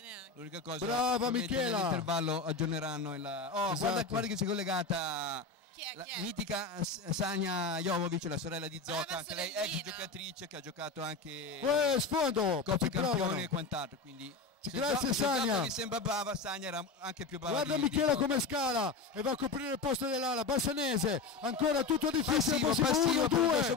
neanche. l'unica cosa Brava, Michela. nell'intervallo aggiorneranno il Oh, guarda, Esatto. guarda che si è collegata Chi è? la Chi è? mitica Sania Jovovic, la sorella di Brava Zocca, anche lei ex giocatrice che ha giocato anche Eh, sfondo, Coppa provano. e quant'altro, quindi Grazie. Zocca vi sembra brava, Sania era anche più brava Guarda di- di Michela Zocca. come scala e va a coprire il posto dell'ala. Bassanese, ancora tutto difficile. Passivo, passivo uno, per il due. Dosso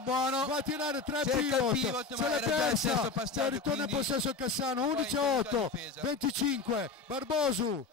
Buono. Va a tirare tre Cerca il pivot. pivot, Se sesto passaggio, Se ritorna in possesso Cassano. Poi 11 a in 8. la difesa. 25. Barbosu.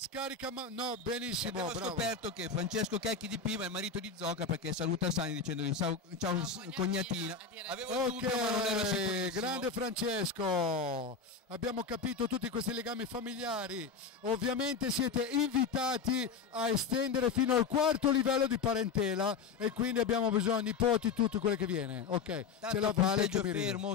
Scarica. ma- No, benissimo. Abbiamo Bravo. scoperto che Francesco Checchi di Piva è il marito di Zocca perché saluta Sani dicendogli ciao, ciao, No, s- cognatina, cognatina. Avevo il dubbio ma non Ok, sicurissimo. grande Francesco. Abbiamo capito tutti questi legami familiari. Ovviamente siete invitati a estendere fino al quarto livello di parentela e quindi abbiamo bisogno di nipoti, tutto quello che viene. Ok, c'è Tanto la Vale che fermo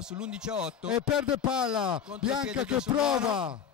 sull'11 a 8. E perde palla, Bianca che prova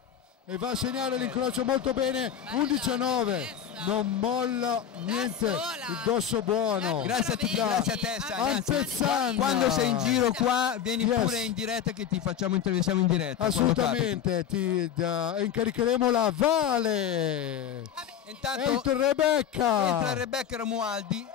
e va a segnare l'incrocio molto bene, 11 a 9. questa. Non molla niente, il dosso buono. Grazie a tutti, grazie a te Sani. Anzi, Alpezzana. quando sei in giro qua vieni Yes. pure in diretta che ti facciamo intervistiamo in diretta. Assolutamente, ti da- incaricheremo la Vale. Intanto Entra Rebecca. entra Rebecca Romualdi.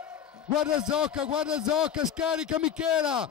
Guarda Zocca, guarda Zocca, scarica Michela.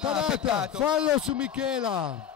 Parata, Ah, fallo su Michela.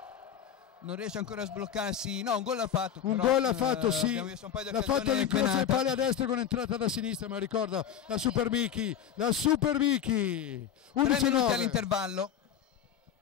Non riesce ancora a sbloccarsi. No, un gol l'ha fatto. Un però, gol l'ha eh, fatto, sì. paio di L'ha fatto occasioni l'incrocio dei frenata. pali a destra con entrata da sinistra, ma ricorda la Super Miki, la Super Miki. Tre 11 minuti 9. all'intervallo.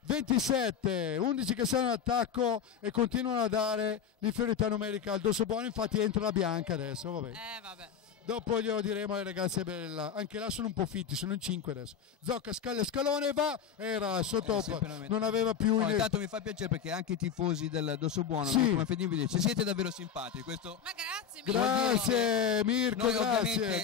27, 11 che stanno in attacco e continuano a dare l'inferiorità numerica al dosso buono, infatti entra la bianca adesso, vabbè. Eh, vabbè. Dopo glielo diremo alle ragazze bella. Anche là sono un po' fitti, sono in 5 adesso. Zocca, scaglia, scalone, va. Era sotto, Eh, sì, veramente. non aveva più No, in- intanto mi fa piacere perché anche i tifosi del Dosso Buono, Sì. come Fedini dice, siete davvero simpatici. Questo Ma grazie, Mirko. Grazie Mirko, Noi grazie.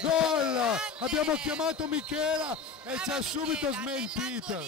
Gol! Abbiamo chiamato Michela e ci ha subito smentito.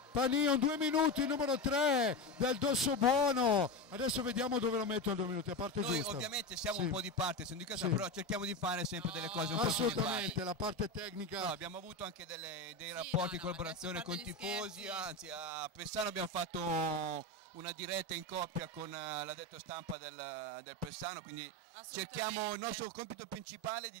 Panion, due minuti, numero 3 del Dosso Buono. Adesso vediamo dove lo metto a due minuti, a parte noi giusta. ovviamente siamo Sì. un po' di parte, sindicata, Sì. però cerchiamo di fare sempre delle cose un po' più di parte. Assolutamente, la parte tecnica. No, abbiamo avuto anche delle- dei Sì, rapporti no, di no, collaborazione con tifosi, scherzi. anzi a Pessano abbiamo fatto una diretta in coppia con eh, l'addetto stampa del, del Pessano, quindi cerchiamo il nostro compito principale di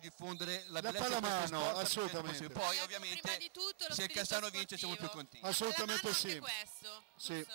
diffondere la, La bellezza di pallamano, sport al più assolutamente. Poi Ecco, ovviamente prima di tutto lo se il Cassano vince siamo più contenti. Assolutamente sì. anche questo, Sì.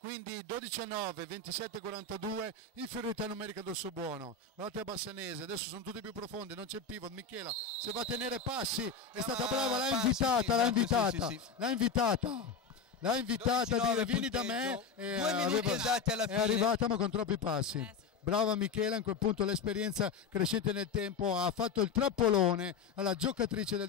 Quindi 12 a 9, 27 a 42, inferiorità numerica d'Osso Buono. Guardate a Bassanese, adesso sono tutti più profondi, non c'è pivot. Michela, se va a tenere passi, è stata brava, l'ha invitata, l'ha invitata, sì, sì, sì. l'ha invitata. L'ha invitata a 12-9 dire vieni da me e due minuti aveva- esatti alla è fine. arrivata ma con troppi passi. Eh, sì. Brava Michela, in quel punto l'esperienza crescente nel tempo ha fatto il trappolone alla giocatrice del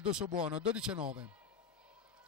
Dosso Buono, 12 a 9.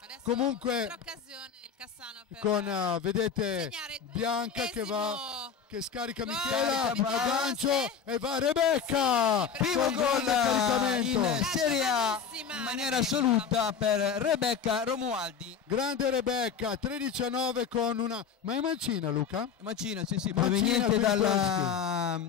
Adesso Comunque- un'altra occasione il Cassano per Con, eh, vedete, Bianca che va che scarica Michela, di aggancio Base. e va Rebecca! Sì, Primo gol caricamento. in Serie A in maniera Rebecca. assoluta per Rebecca Romualdi. Grande Rebecca, 13 a 9 con una... Ma è mancina Luca? Macina, sì, sì, proveniente dalla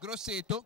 Grosseto.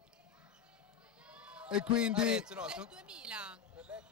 E quindi Arezzo, no, Del so- 2000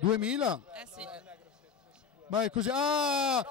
2000? eh sì Ma è così... Ah!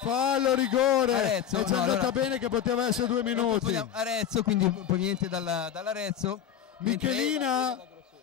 Fallo rigore! Arezzo, è già no, andata allora- bene che poteva essere due minuti. Arezzo, quindi proveniente dalla- dall'Arezzo. Michelina,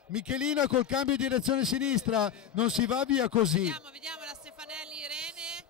Michelina col cambio di direzione sinistra, non si va via così. vediamo vediamo la Stefanelli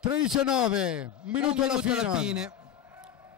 13-9, un minuto, Un alla, minuto fine. alla fine.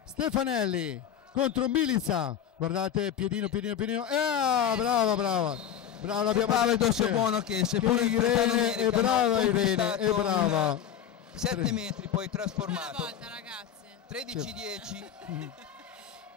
Stefanelli contro Milica. Guardate, piedino, piedino, piedino. Ah, brava, brava. Brava, l'abbiamo il detto che- buono che che seppur il Irene è brava Irene, è brava. Un 7 metri poi Una trasformato. volta ragazzi. 13-10.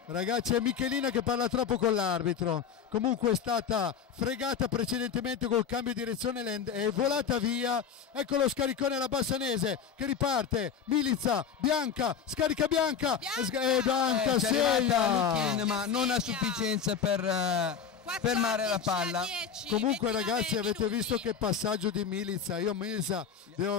Ragazzi, è Michelina che parla troppo con l'arbitro. Comunque è stata fregata precedentemente col cambio di direzione, è volata via. Ecco lo scaricone alla Bassanese che riparte. Miliza, Bianca, scarica Bianca. Bianca! E sca- E Bianca Eh, segna. Ma non a sufficienza per eh, fermare la 14 a palla. 10, Comunque 29 ragazzi avete visto che passaggio di Miliza, io Miliza devo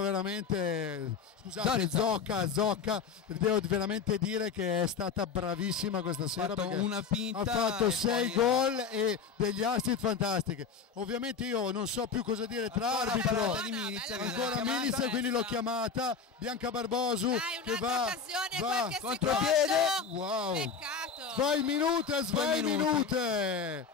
veramente, scusate. Zocca, Zocca, devo veramente dire che è stata bravissima questa Ha sera fatto perché una finta ha fatto e 6 poi- gol e degli assist fantastiche. Ovviamente io non so più cosa dire tra Ancora arbitro, Milizia, ancora. Miliza, quindi l'ho chiamata, Bianca Barbosu Dai, che va, occasione, va, contropiede. Wow. Peccato. Zwei Minute, zwei minuti. Minute,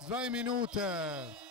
zwei Minute.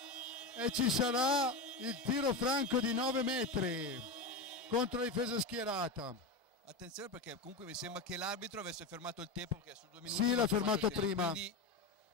E ci sarà il tiro franco di 9 metri contro la difesa schierata. Attenzione perché comunque mi sembra che l'arbitro avesse fermato il tempo perché su due minuti. Sì, l'ha ha fermato il prima.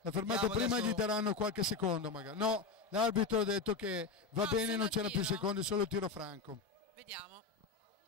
L'ha fermato prima e adesso- gli daranno qualche secondo magari. No, l'arbitro ha detto che va No, bene, solo non c'era più secondi, solo tiro franco. Vediamo.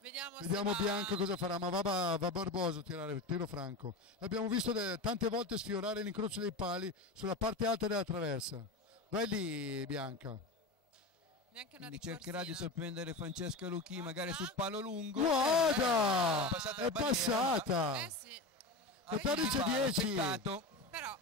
Vediamo, se Vediamo va- Bianca cosa farà, ma va, va, va Barboso a tirare il tiro franco. L'abbiamo visto de- tante volte sfiorare l'incrocio dei pali sulla parte alta della traversa. Vai lì Bianca. Quindi cercherà di sorprendere Francesca Lucchi magari sul palo lungo. Guarda! Eh, passata È la barriera. passata! Eh sì, 14 palo, 10. Peccato. però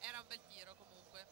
era un bel tiro comunque.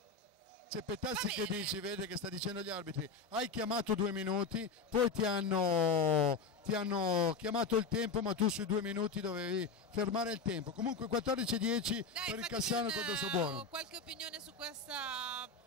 C'è Petazzi che dici, vede che sta dicendo agli arbitri, hai chiamato due minuti, poi ti hanno, ti hanno chiamato il tempo, ma tu sui due minuti dovevi fermare il tempo. Comunque 14-10 Dai, per il Cassano un- col dorso buono. qualche opinione su questo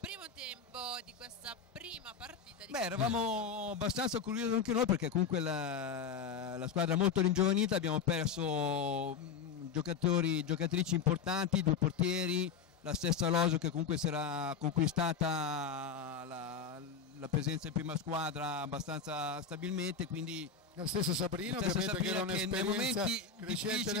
primo tempo di questa prima partita di Beh, eravamo abbastanza curiosi anche noi perché comunque la, la squadra è molto ringiovanita, abbiamo perso mh, giocatori, giocatrici importanti, due portieri, la stessa Loso che comunque si era conquistata la, la presenza in prima squadra abbastanza stabilmente, quindi La stessa Sabrina, La stessa ovviamente che era Sabrina che nei un'esperienza momenti crescente difficili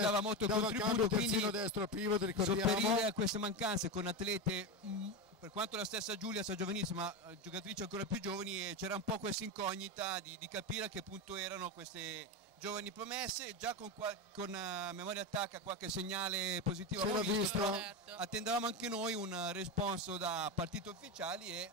dava molto dava contributo, quindi destro a pivot, ricordiamo. sopperire a queste mancanze con atlete mh, per quanto la stessa Giulia sia giovanissima eh, giocatrici ancora più giovani e c'era un po' questa incognita di, di capire a che punto erano queste giovani promesse già con, con eh, memoria attacca qualche segnale positivo l'ha visto, visto. però Certo. attendevamo anche noi un responso da partiti ufficiali e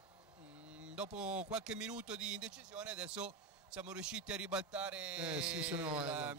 mh, dopo qualche minuto di indecisione adesso siamo riusciti a ribaltare Eh, sì, sono, eh, la-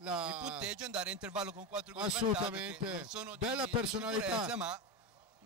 La- il punteggio e andare a intervallo con 4 gol Assolutamente. Bella personalità. ma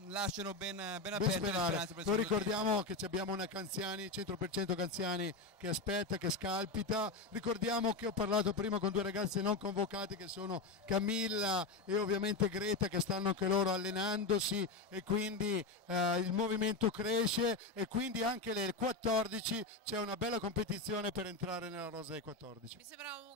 lasciano ben, ben Ben aperte le sperare. speranze secondo ricordiamo che ci abbiamo una Canziani, 100% Canziani che aspetta, che scalpita. Ricordiamo che ho parlato prima con due ragazze non convocate che sono Camilla e ovviamente Greta che stanno anche loro allenandosi e quindi eh, il movimento cresce e quindi anche le 14 c'è una bella competizione per entrare nella rosa dei 14. Mi sembra un ben.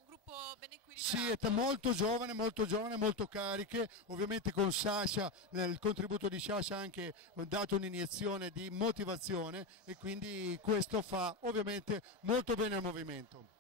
Sì, è molto giovane, molto giovane, molto cariche, ovviamente con Sasha, il contributo di Sasha ha anche dato un'iniezione di motivazione e quindi questo fa ovviamente molto bene al movimento.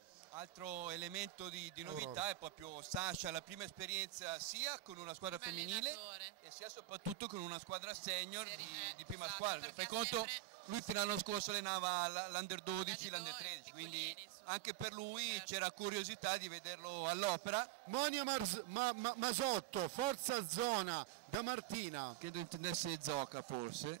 Altro elemento di, di novità è proprio Sasha, la prima esperienza sia con una squadra Come femminile allenatore. e sia soprattutto con una squadra senior di, A, di prima esatto, squadra. Fai conto, lui fino all'anno scorso allenava l'Under 12, l'Under L'Under 13, quindi anche per lui Certo. c'era curiosità di vederlo all'opera. Monia Mars- Ma- Ma- Masotto, Forza Zona da Martina. Credo intendesse Zocca forse.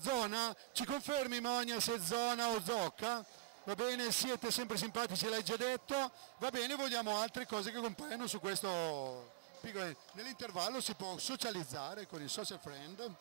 Zona, ci confermi Monia se Zona o Zocca? Va bene, siete sempre simpatici, l'hai già detto. Va bene, vogliamo altre cose che compaiono su questo piccolo... Nell'intervallo si può socializzare con il social friend.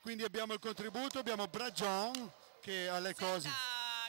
Quindi abbiamo il contributo, abbiamo Bragion che ha le cose.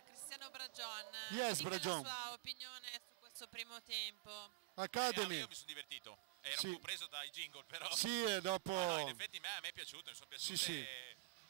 Cristiano Bragion, Yes, Bragion. la sua opinione su questo primo tempo. Eh, Academy. io mi sono divertito. Ero Sì. un po' preso dai jingle, però. Sì, e dopo... No, in effetti me- a me è piaciuto, mi sono piaciute. Sì, sì.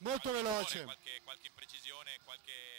Molto qualche veloce. errore, Qualche, qualche imprecisione, qualche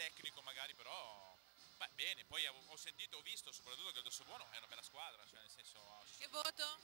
tecnico magari, però. Beh, bene, poi ho, sentito, ho visto soprattutto che il Dosso Buono è una bella squadra, cioè nel senso. Che voto?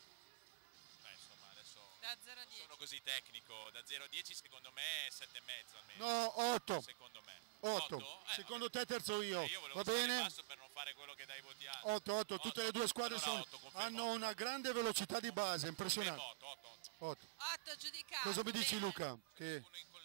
Beh, insomma, adesso. Da 0 a 10. Sono così tecnico, da 0 a 10 secondo me 7,5 almeno. No, 8. Secondo me. Otto. Otto? Secondo te terzo io, Eh, io va bene? basso per non fare quello che dai voti alti. 8-8, tutte le due squadre Allora sono- otto, confermo hanno otto. una grande velocità di base, impressionante. Confermo otto, otto, otto. 8. 8 giudicato. Cosa mi dici bene. Luca? Che Uno in collegamento.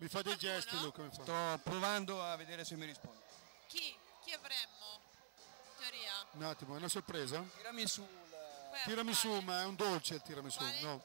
Mi fa dei Qualcuno? gesti Luca, mi fa. Sto provando a vedere se mi risponde. Chi? Chi avremmo? In teoria. Un attimo, è una sorpresa? Tirami su Poi Tiramisù, quale? ma è un dolce il tiramisù, Quale? no.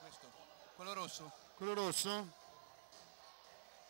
questo, quello rosso. Quello rosso?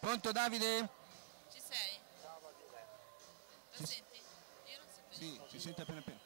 Pronto Davide? Ci sei? Lo senti? Io non sento Sì, si sente appena appena.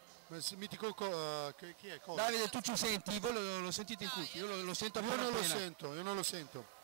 Mitico co- eh, che- chi è? Cosa? Davide, tu ci senti? Voi lo, lo sentite in No, cuffia? io Io lo, lo sento Io appena non lo appena. sento, io non lo sento.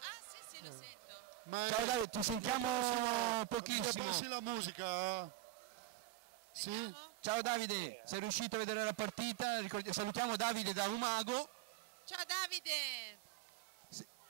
Ah sì sì lo sento. Ma Ciao Davide, ti sentiamo Mi pochissimo. passi la musica? Sì? Ciao Davide, sei riuscito a vedere la partita? Salutiamo Davide da Umago. Ciao Davide!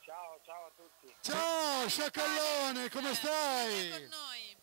Ciao, ciao a tutti. Ciao Sciacallone, come Vieni con stai? noi.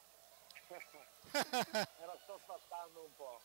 Me la sto sfattando un po'.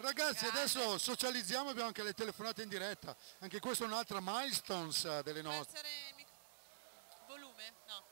Ragazzi, adesso socializziamo, abbiamo anche le telefonate in diretta. Anche questa è un'altra milestones eh, delle nostre. alzare il mic- volume? No.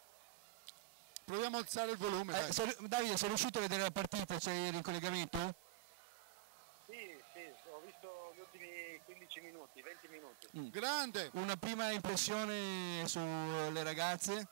Proviamo a alzare il volume. Eh, dai. sei- Davide, sei riuscito a vedere la partita? Sei in collegamento? Sì, sì, ho visto gli ultimi 15 minuti, 20 minuti. Grande! Una prima impressione sulle ragazze?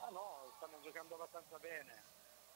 Ah no, stanno giocando abbastanza bene.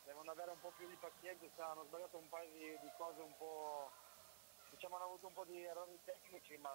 Devono avere un po' più di pazienza, hanno sbagliato un paio di, di cose un po'... diciamo hanno avuto un po' di errori tecnici, ma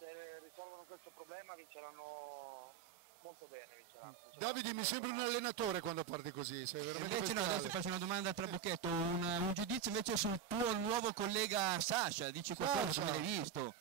se risolvono questo problema vinceranno molto bene. Vinceranno. vinceranno. Davide mi sembra un allenatore quando parli così, sei veramente Invece no, adesso faccio una domanda a Trabocchetto, un, un giudizio invece sul tuo nuovo collega Sasha, dici qualcosa, Sasha. come l'hai visto?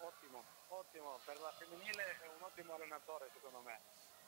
Ottimo, ottimo, per la femminile è un ottimo allenatore secondo me.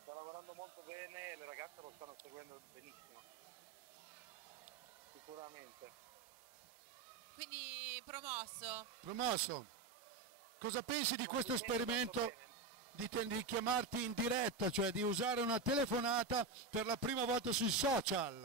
Sta lavorando molto bene e le ragazze lo stanno seguendo benissimo. Sicuramente. Quindi promosso. Promosso, cosa pensi di questo esperimento. Di, di chiamarti in diretta, cioè di usare una telefonata per la prima volta sui social?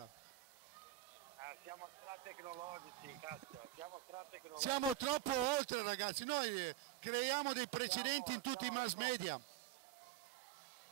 Ah, siamo tecnologici, cazzo, siamo stra tecnologici. Siamo troppo oltre ragazzi, noi eh, creiamo dei precedenti in tutti i mass media.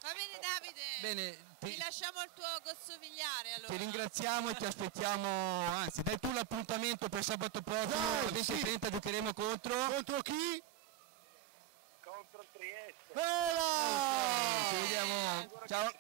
Va bene Davide. Bene, Ti ti, lasciamo il tuo gozzovigliare allora. ti ringraziamo e ti aspettiamo, anzi dai tu l'appuntamento per sabato prossimo, alle 20.30 giocheremo contro. Contro chi? Contro il Trieste. Ela! Ci vediamo, ciao,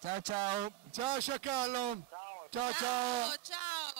ciao ciao. Ciao Sciacallo! Ciao. Ciao ciao! Ciao,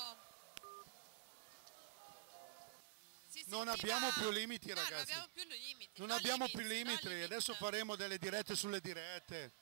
Non abbiamo più limiti, ragazzi. Non abbiamo più limiti. Non no abbiamo più limiti, adesso faremo delle dirette sulle dirette,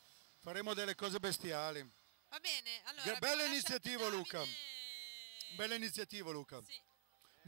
faremo delle cose bestiali. Va bene, allora. Bella iniziativa, Luca. Bella iniziativa Luca. Sì.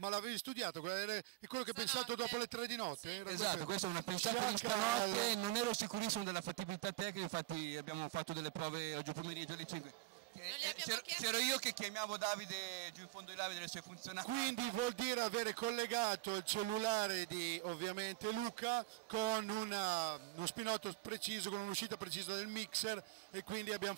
Ma l'avevi studiato? Quello è quello che hai pensato dopo le tre di notte? Era Esatto, questo? questa è una pensata di stanotte, non ero sicurissimo della fattibilità tecnica, infatti abbiamo fatto delle prove oggi pomeriggio alle 5. Gli abbiamo c'ero, io che chiamiamo Davide giù in fondo di là a vedere se funzionava. Quindi vuol dire avere collegato il cellulare di ovviamente Luca con una- uno spinotto preciso, con un'uscita precisa del mixer e quindi abbiamo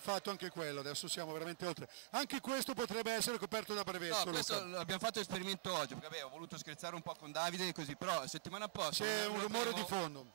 fatto anche quello, adesso siamo veramente oltre. Anche questo potrebbe essere coperto da brevetto No, questo Luca. abbiamo fatto l'esperimento oggi, perché vabbè, ho voluto scherzare un po' con Davide così, però la settimana prossima C'è un rumore di fondo.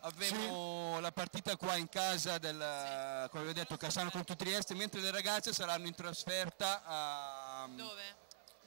Avremo la partita qua in casa del, come vi ho detto, Cassano contro Trieste, mentre le ragazze saranno in trasferta a... Dove?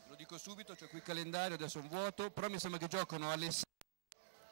Lo dico subito, c'è qui il calendario, adesso è un vuoto, però mi sembra che giocano alle 6,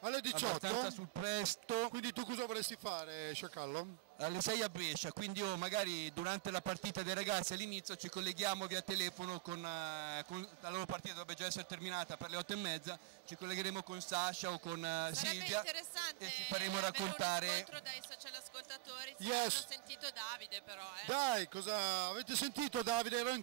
Alle abbastanza 18? sul presto. Quindi tu cosa vorresti fare, Sciacallo? Alle 6 a Brescia, quindi io magari durante la partita dei ragazzi all'inizio ci colleghiamo via telefono con, eh, con- la loro partita dovrebbe già essere terminata per le 8 e mezza, ci collegheremo con Sasha o con Sarebbe Silvia interessante e ci faremo raccontare un incontro dai social ascoltatori Yes. hanno sentito Davide però eh. Dai, cosa avete sentito Davide? Era in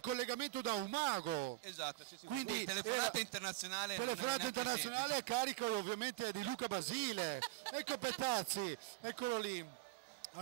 collegamento da Umago. Esatto, sì, sì, Quindi quindi telefonata era- internazionale. Telefonata internazionale a carico ovviamente di Luca Basile. Ecco Petazzi, eccolo lì.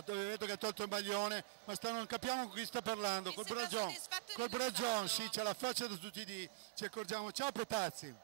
Vedo che ha tolto il maglione, ma sta- non capiamo con chi sta parlando. Col Bragion. Col Bragion, sì, c'è la faccia da tutti i dì. Ci accorgiamo. Ciao Petazzi.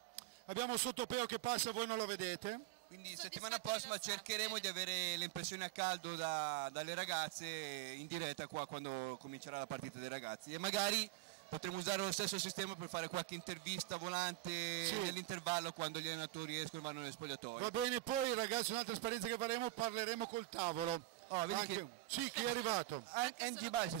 Abbiamo sottopeo che passa, voi non lo vedete. Quindi settimana prossima cercheremo di avere le impressioni a caldo da- dalle ragazze in diretta qua quando comincerà la partita dei ragazzi e magari potremmo usare lo stesso sistema per fare qualche intervista volante Sì. nell'intervallo quando gli allenatori escono e vanno nelle spogliatoie. Va bene, poi ragazzi un'altra esperienza che faremo, parleremo col tavolo. Oh, vedi Anche- che- Sì, chi è arrivato? An- Angie Base,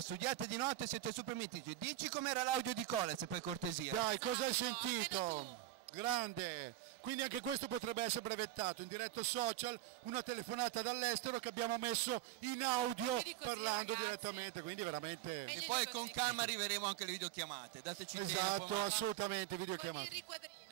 studiate di notte siete super mitici. Dici com'era l'audio di Colez per cortesia. Dai, cosa hai Esatto, sentito? Grande. Quindi anche questo potrebbe essere brevettato in diretta social, una telefonata dall'estero che abbiamo messo in audio così, parlando ragazzi. direttamente, quindi veramente... E poi con calma arriveremo anche alle videochiamate. Dateci tempo. Esatto, assolutamente,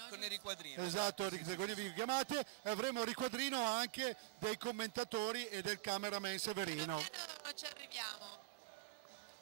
Con il riquadrino. Esatto, con i videochiamate e avremo il riquadrino anche dei commentatori e del cameraman Severino. Piano ci arriviamo.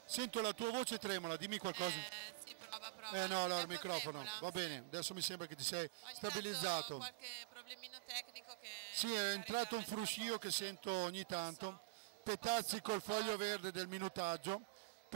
Sento la tua voce tremola, dimmi qualcosa. Eh, sì, prova, prova. Eh no, È il microfono. tremola, Va bene, adesso mi sembra che ti sei Ogni stabilizzato. qualche problemino tecnico che Sì, è entrato un fruscio che sento ogni tanto. Petazzi col foglio verde del minutaggio.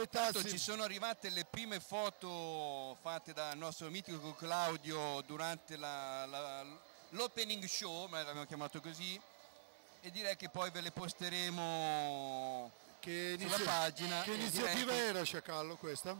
Tanto ci sono arrivate le prime foto fatte dal nostro mitico Claudio durante la- la- l'opening show, ma l'abbiamo chiamato così, e direi che poi ve le posteremo che, sulla inizi- pagina. che iniziativa che era Sciacallo questa?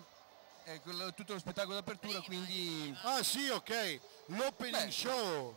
è quello- tutto lo spettacolo d'apertura, quindi, Ah sì, ok, l'opening Beh, show.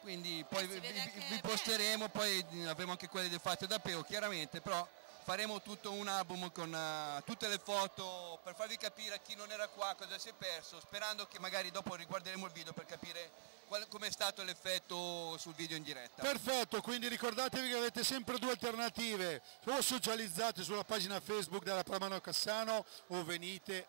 quindi poi Eh, vi, vi- posteremo, poi avremo anche quelle del fatto da Peo chiaramente, però faremo tutto un album con eh, tutte le foto per farvi capire a chi non era qua cosa si è perso, sperando che magari dopo riguarderemo il video per capire qual- com'è stato l'effetto sul video in diretta. Perfetto, quindi ricordatevi che avete sempre due alternative, o socializzate sulla pagina Facebook della Pramano Cassano o venite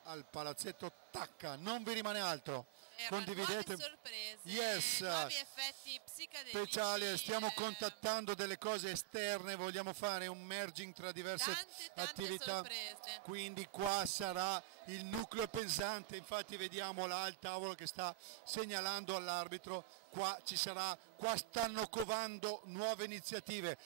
al palazzetto Tacca, non vi rimane altro. Erano Condividete. nuove sorprese, Yes. nuovi effetti. Speciale, stiamo contattando delle cose esterne, vogliamo fare un merging tra diverse Tante, tante attività. sorprese. Quindi qua sarà il nucleo pesante, infatti vediamo là il tavolo che sta segnalando all'arbitro, qua ci sarà, qua stanno covando nuove iniziative,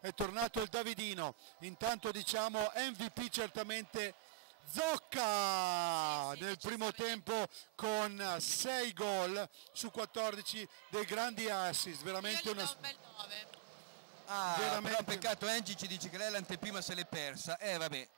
è tornato il Davidino, intanto diciamo MVP certamente Zocca nel primo tempo con 6 gol su 14 dei grandi assist, Io veramente gli una... un bel 9. Ah, veramente- però peccato Angie ci dice che lei l'anteprima se l'è persa. Eh vabbè.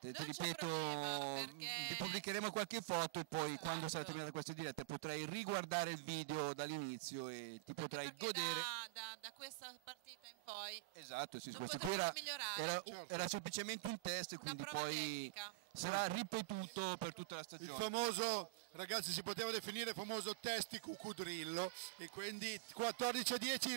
Te, ripeto, problema, perché- vi pubblicheremo qualche foto e poi quando sarà Esatto. terminata questa diretta potrai riguardare il video dall'inizio e ti potrai Perché godere. Da, da, da questa partita in poi Esatto, sì, questo qui era, era, Certo. era semplicemente un test, quindi poi tecnica. Sarà ripetuto per tutta la Il stagione. famoso, ragazzi, si poteva definire il famoso testi cucudrillo e quindi 14 a 10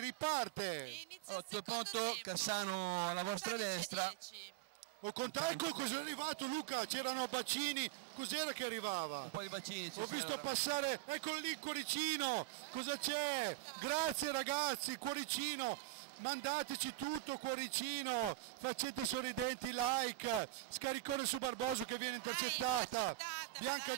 riparte. Il secondo punto. Cassano alla vostra 14 a destra. 10. O conta, ecco cos'è arrivato Luca, c'erano bacini, cos'era che arrivava? Un po' di bacini. ci Ho visto passare, eccolo lì il cuoricino, cosa c'è? Grazie ragazzi, cuoricino, mandateci tutto cuoricino, facete sorridenti like, scaricone su Barboso che viene intercettata, intercettata, Bianca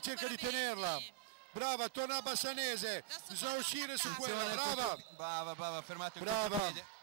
cerca di tenerla, 20. brava, torna a Bassanese, bisogna uscire su quella, brava, brava, brava, fermate Brava.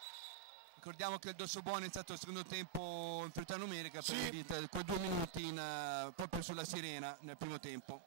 Ricordiamo che il Dosso Buono è iniziato il secondo tempo in priorità numerica per Sì. quei due minuti in, eh, proprio sulla sirena nel primo tempo.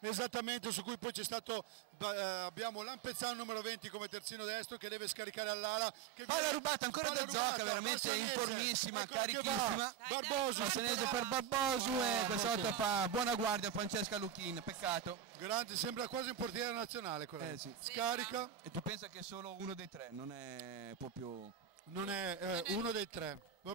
Esattamente su cui poi c'è stato, eh, abbiamo Lampezzano numero 20 come terzino destro che deve scaricare all'ala. Che Palla rubata ancora palla da Zocca, rubata, veramente Bassanese, informissima, va, carichissima. Barboso, Bassanese per Barbosu e Ah, questa molto volta fa buona guardia Francesca Luchin, peccato. Grande, sembra quasi un portiere nazionale. Eh, sì. Scarica, E tu pensa che è solo uno dei tre, non è proprio... non è eh, uno dei tre. Va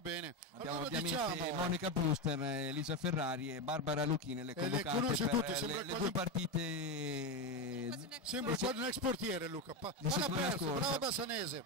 bene. Abbiamo allora ovviamente diciamo, Monica Brewster, Elisa Ferrari e Barbara Lucchini le E le convocate conosce per tutte, eh, sembra le, le quasi due un- partite sembra portiere. quasi un ex portiere Luca. Pa- La Palla persa, brava Bassanese.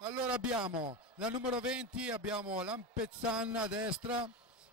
Allora abbiamo la numero 20, abbiamo Lampezzana a destra,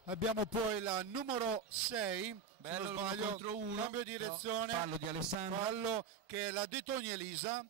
abbiamo poi la numero 6, se Bello non l'uno sbaglio, contro uno. cambio direzione. No, fallo di Alessandro. fallo che la De Togni Elisa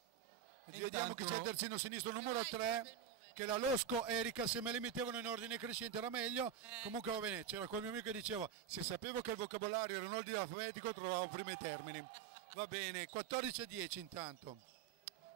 E vediamo che c'è il intanto- terzino sinistro numero Dai, 3 due che la Losco Erika se me le mettevano in ordine crescente era meglio. Eh. comunque va bene c'era quel mio amico che diceva se sapevo che il vocabolario era in ordine alfabetico trovavo prima i termini. Va bene 14 a 10 intanto.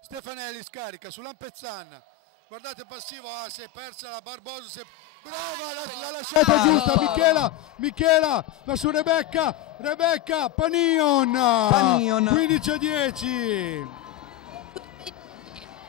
Stefanelli scarica su Lampezzan. Guardate passivo ah si è persa la Barboso si è... brava la, la lasciata giusta Michela Michela va su Rebecca Rebecca Panion. Panion. 15 a 10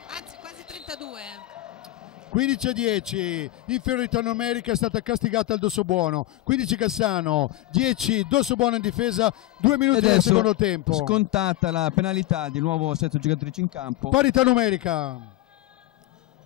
Anzi, quasi 32. 15 a 10, inferiorità numerica è stata castigata al Dosso Buono, 15 Cassano, 10 Dosso Buono in difesa, 2 minuti E del secondo tempo. scontata la penalità di nuovo sette giocatrici in campo. Parità numerica.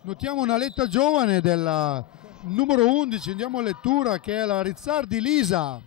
Notiamo una letta giovane del numero 11, andiamo a lettura, che è la Rizzardi Lisa.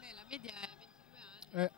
Beh, la media è 22 anni, Eh,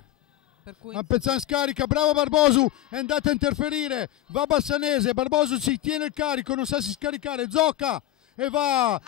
cui Ampezzan scarica, bravo Barbosu, è andato a interferire, va Bassanese, Barbosu si tiene il carico, non sa si scaricare, zocca e va, ha,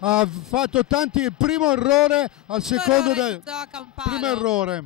ha fatto tanti, il primo errore al secondo del primo errore.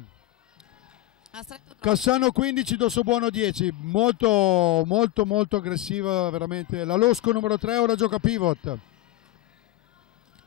Cassano 15, Dosso Buono 10, molto molto molto aggressiva veramente. La Losco numero 3 ora gioca pivot.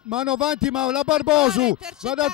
Mano avanti, ma la Barbosu va ad da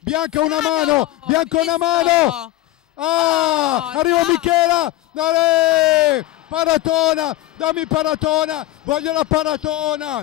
Bianca una mano, Bianca una mano. Ah, Oh, arriva no. Michela. Dale! Paratona, dammi paratona. Voglio la paratona.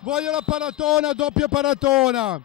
Voglio la paratona, doppia paratona.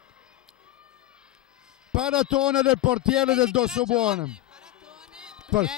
Paratona del portiere del Dosso Buono. Paratone.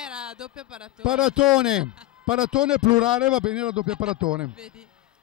Paratone. Paratone plurale va bene la doppia paratone.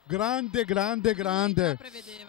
Grande, grande, grande.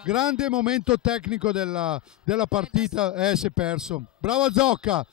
Grande momento tecnico della, della partita. Eh, si è perso. Brava Zocca.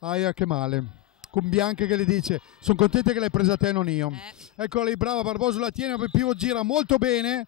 Aia, che male. Con Bianca che le dice: Sono contenta che l'hai presa te, non io. Eh, Eccola lì, brava Barboso la tiene, pivo gira molto bene,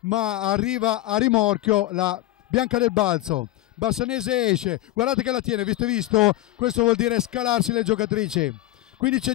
ma arriva a rimorchio la Bianca del Balzo. Bassanese esce, guardate che la tiene, visto visto? Questo vuol dire scalarsi le giocatrici. 15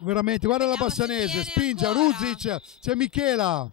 veramente, guarda la Vediamo se Bassanese, spinge, ancora. Ruzic, c'è Michela.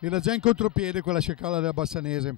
Era già in contropiede quella scicala della Bassanese.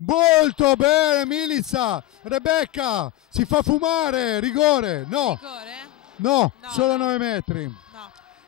Molto bene Milizza, Rebecca, si fa fumare, rigore, no, Rigore? no, No, solo no. 9 metri. No.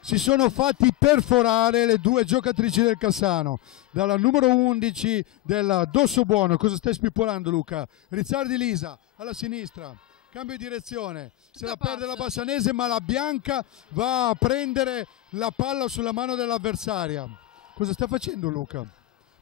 si sono fatti perforare le due giocatrici del Cassano dalla numero 11 del Dosso Buono cosa stai spippolando Luca? Rizzardi Lisa alla sinistra cambio di direzione se la perde la. Bassanese ma la Bianca va a prendere la palla sulla mano dell'avversaria cosa sta facendo Luca?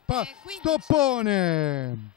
Pa- Eh, 15. stoppone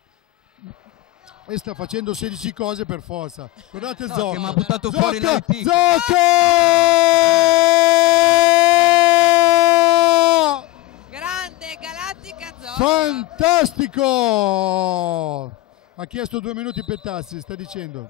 e sta facendo 16 cose per forza guardate No, Zocca che mi ha buttato fuori Zocca! Zocca! Grande Galattica Zocca. Fantastico! Ha chiesto due minuti per tassi, sta dicendo.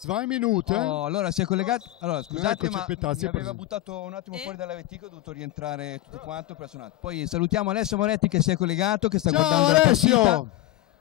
Zwei minuti. Oh, allora si è collegato. Allora, scusate, Eccoci, ma Petazzi, mi aveva presente. buttato un attimo Eh? fuori dalla retica, ho dovuto rientrare tutto quanto presso un attimo. Poi salutiamo Alessio Moretti che si è collegato, che sta Ciao guardando la Alessio! partita.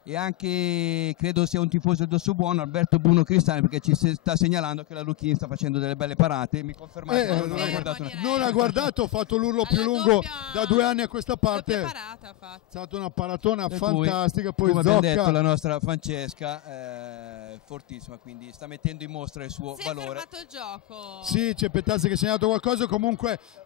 E anche credo sia un tifoso del Dosso Buono, Alberto Bruno Cristani, perché ci sta segnalando che la Lucchini sta facendo delle belle parate. Mi confermate Eh, che non eh, ha guardato una-. Non ha guardato, ho fatto l'urlo più lungo doppia- da due anni a questa parte. È parata ha fatto. stata una paratona Per cui, fantastica. Poi come Zocca. detto, la nostra Francesca è fortissima, quindi sta mettendo in mostra il suo Si è valore. fermato il gioco. Sì, c'è Petazzi che ha segnato qualcosa. Comunque,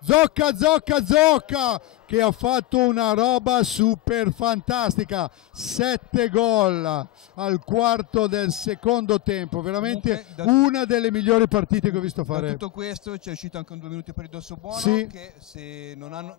Zocca, Zocca, Zocca che ha fatto una roba super fantastica. Sette gol al quarto del secondo tempo. Veramente Comunque, da- una delle migliori partite che ho visto Da fare. tutto questo c'è uscito anche un due minuti per il Dosso Buono Sì. che se non hanno...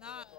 No,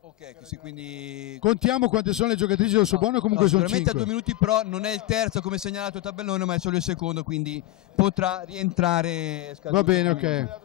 Ok, che sì, quindi... Contiamo quante sono le giocatrici del Sobuono, comunque No, sono sicuramente a 5. due minuti però non è il terzo come segnalato il tabellone ma è solo il secondo quindi potrà rientrare Va bene, ok.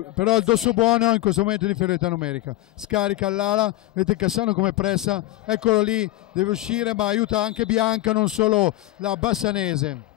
Però il dosso buono in questo momento è di ferita numerica. Scarica all'ala, vedete Cassano come pressa, eccolo lì, deve uscire ma aiuta anche Bianca, non solo la Bassanese.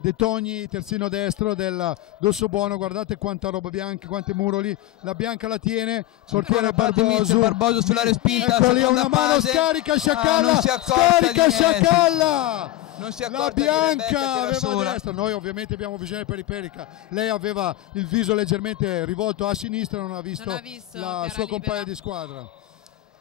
De Togni, terzino destro del Dosso Buono, guardate quanta roba bianca, quante muroli, la Bianca la tiene, portiere Barboso, Barboso sulla respinta Ecco lì una mano, fase. scarica Ah, Sciacalla, accorta scarica. Sciacalla! Non si La Bianca aveva sola. a destra, noi ovviamente abbiamo visione periferica. Lei aveva il viso leggermente rivolto a sinistra, non ha visto, Non ha visto la sua libera. compagna di squadra.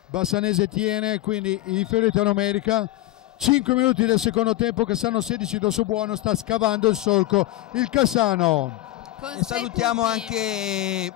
Bassanese tiene, quindi inferiorità numerica. 5 minuti del secondo tempo, Cassano 16 dosso buono, sta scavando il solco il Cassano. E salutiamo punti. anche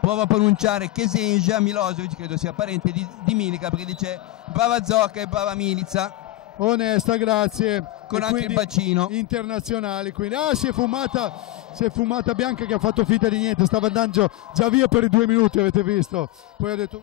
prova a pronunciare Kesenja Milosevic credo sia parente di, di Milica perché dice brava Zocca e brava Milica Onesta, grazie. con E anche il bacino internazionali. Quindi, ah, si è fumata, si è fumata Bianca che ha fatto finta di niente, stava andando già via per i due minuti, avete visto. Poi ha detto,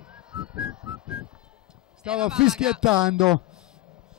stava fischiettando.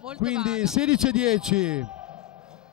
Molto Quindi vaga. 16 a 10.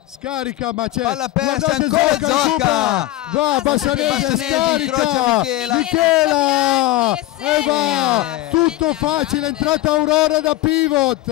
scarica ma c'è Palla persa, guardate ancora Zocca, Zocca. va Bassanese scarica Michela. Michela E e va tutto facile entrata Aurora da pivot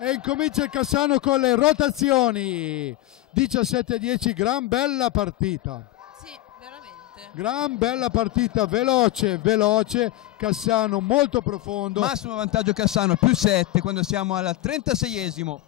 e incomincia il Cassano con le rotazioni 17-10 gran bella partita Sì, veramente. gran bella partita veloce veloce Cassano molto profondo Massimo vantaggio Cassano, più 7 quando siamo al 36esimo.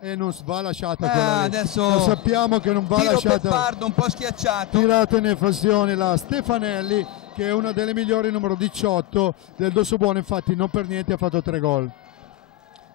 e non va lasciata lì. adesso Lo sappiamo che non va Tiro lasciata Peppardo un po' schiacciato. tirata nel frazione la Stefanelli che è una delle migliori numero 18 del Dosso Buono infatti non per niente ha fatto 3 gol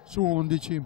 su 11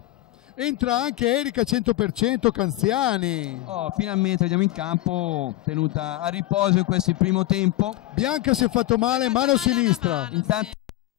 entra anche Erika 100% Canziani Oh, finalmente vediamo in campo, tenuta a riposo in questo primo tempo. Bianca si è fatto male mano sinistra Intanto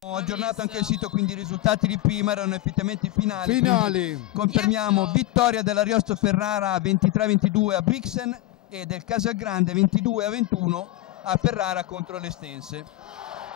ho aggiornato anche il sito, quindi i risultati di prima erano effettivamente i finali. finali Confermiamo vittoria dell'Ariosto Ferrara 23-22 a Brixen e del Casagrande 22-21 a Ferrara contro l'Estense.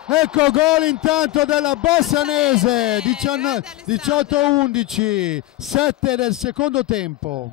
Ecco gol intanto della Bassanese 19 grande 18-11 7 del secondo tempo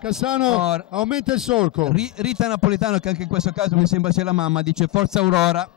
Cassano Or- aumenta il solco Ri- Rita Napoletano, che anche in questo caso mi sembra sia la mamma, dice Forza Aurora.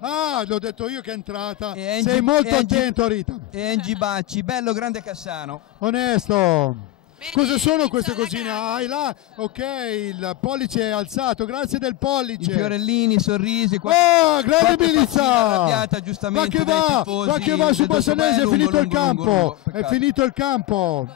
Ah, l'ho detto io che è entrata. Angie- Sei molto Angie- attento, Rita. E Angie Bacci, bello grande Cassano. Onesto. Cosa sono queste cosine? Ah, là. Ok, il pollice è alzato. Grazie del I pollice. fiorellini, i sorrisi. qualche- Oh, grande Milizza! giustamente, che va, tifosi va che va su Bassanese, è finito lungo, il campo. lungo, È finito il campo.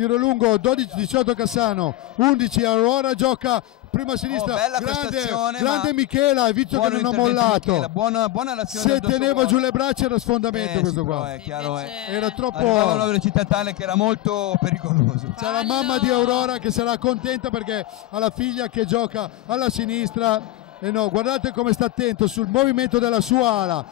Tiro lungo 12-18 Cassano, 11 Aurora gioca prima a sinistra. Oh, bella grande, prestazione, grande ma- Michela, hai visto che non ha mollato. Michela, Buona, buona Se teneva giù le braccia era sfondamento Eh, sì, questo però qua. è chiaro, eh. Invece- Era troppo... Arrivava una velocità tale che era molto pericoloso. C'è la mamma di Aurora che sarà contenta perché ha la figlia che gioca alla sinistra e no, guardate come sta attento sul movimento della sua ala,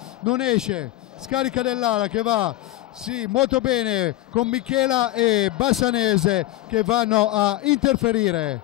non esce, scarica dell'ala che va, sì, molto bene con Michela e Bassanese che vanno a interferire.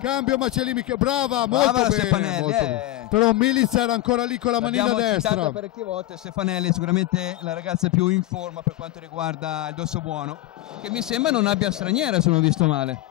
Cambio Macelli Michela, brava, Brava molto bene, Stefanelli, molto eh. bene. Però Milizza era ancora lì con la manina destra. parecchie volte Stefanelli, sicuramente la ragazza più in forma per quanto riguarda il Dosso Buono, che mi sembra non abbia straniera se non ho visto male.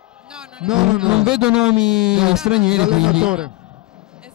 No, non No, no, no. Non vedo nomi No, stranieri, quindi.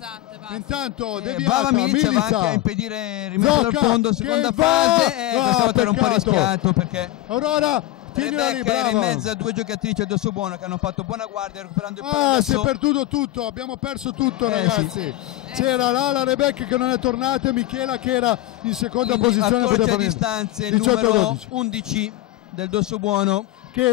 Esatto, basta. Intanto Eh, deviata Brava Milizia va anche a impedire dal Zocca, fondo, seconda fase, eh, Ah, questa volta era un po' rischiato perché Aurora, tienila lì, Rebecca era in mezzo a due giocatrici del Dosso Buono che hanno fatto buona guardia recuperando il Ah, si è perduto tutto, abbiamo perso tutto Eh, ragazzi. C'era là la Rebecca che non è tornata e Michela che era in seconda posizione. accorcia poteva a venire. distanze il 18 numero 12. 11 del Dosso Buono Che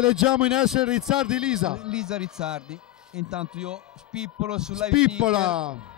leggiamo in essere Rizzardi Lisa. Lisa Rizzardi intanto io spippolo sulla Spippola.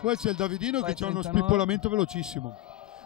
Poi c'è il Davidino Fai che ha uno 39. spippolamento velocissimo.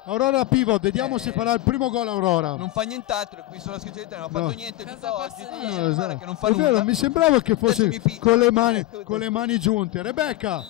Aurora Pivot, vediamo Eh. se farà il primo gol Aurora. non fa nient'altro qui sulla scritta non ha fatto No. niente tutta oggi tutta No, esatto. che non fa vero, mi sembrava che fosse con le, mani, con le mani giunte. Rebecca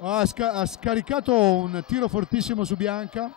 ha, sca- ha scaricato un tiro fortissimo su Bianca.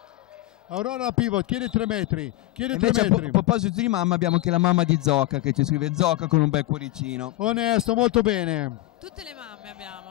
Aurora Pivot chiede 3 metri. Chiede 3 invece a, po- metri. a proposito di mamma abbiamo anche la mamma di Zocca che ci scrive Zocca con un bel cuoricino Onesto, molto bene. Tutte le mamme abbiamo.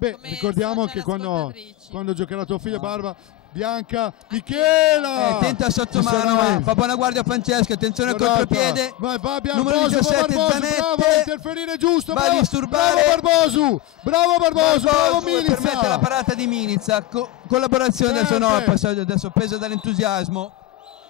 Beh, Come ricordiamo che quando, quando giocherà tua figlia No. Barba, Bianca, Michela! Eh, tenta Ci sottomano sarà ma lei. fa buona guardia Francesca attenzione al Guardata. contropiede Vai, va Numero Barbosu, va 17 Barbosu, Zanetti. bravo a interferire giusto, Va a bravo, disturbare. bravo Barbosu, bravo Barbosu, bravo Barbosu e permette la Milizza. parata di Milizza Co- collaborazione adesso no il passaggio adesso presa dall'entusiasmo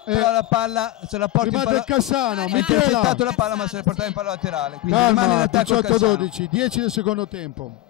Eh, però la palla se la porta in rimane il palla Cassano, ha intercettato la palla ma se l'è portata in palla laterale quindi rimane in Calma, attacco il Cassano 18-12, 10 del secondo tempo.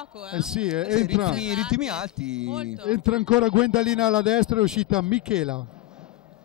Gioco, eh. Eh sì, eh, entra, ritmi, ritmi alti Molto. entra ancora Gwendalina alla destra, è uscita Michela.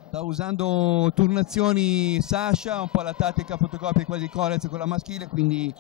sta usando turnazioni Sasha un po' la tattica fotocopia di quella di Corez con la maschile quindi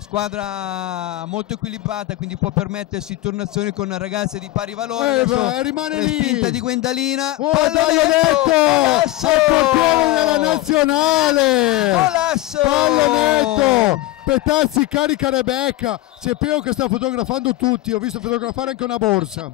squadra molto equilibrata quindi può permettersi turnazioni con ragazze di pari valore Eh, va, rimane lì. respinta di Gwendalina Oh, pallonetto! Al portiere della nazionale! Golasso! Pallonetto! Petazzi carica Rebecca. C'è Peo che sta fotografando tutti. Ho visto fotografare anche una borsa.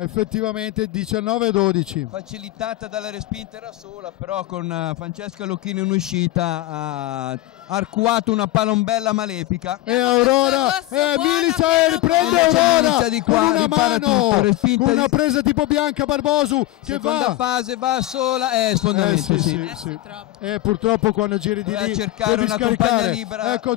Effettivamente 19-12. facilitata dalla respinta era sola, però con eh, Francesca Lucchini in uscita ha arcuato una palombella malefica. E Aurora, e Milica e riprende Aurora di con qua, una ripara mano, tutto, con una di- presa tipo Bianca Barbosu che Seconda va. fase va sola, è Eh, sfondamento, sì, sì. sì, Eh, sì. E purtroppo quando giri di lì cercare devi una scaricare. libera. Ecco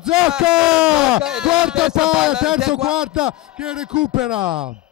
Zocca! E Quarta terza palla, terzo qua- quarta che recupera.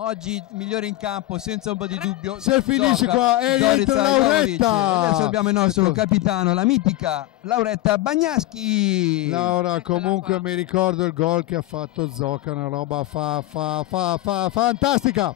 Oggi migliore in campo, senza ombra di dubbio. Se finisce qua, e Zorica rientra. Lauretta. Adesso abbiamo il nostro Ecco. capitano, la mitica Lauretta Bagnaschi. Laura, comunque mi ricordo il gol che ha fatto Zocca, una roba fa, fa, fa, fa, fantastica.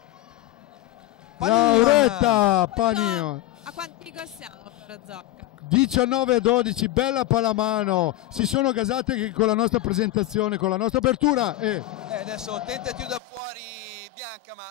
Panino. Lauretta, panino. A quanti gol siamo per Zocca? 19 a 12, bella pallamano. Si sono gasate con la nostra presentazione, con la nostra apertura. E Eh, adesso tentativo da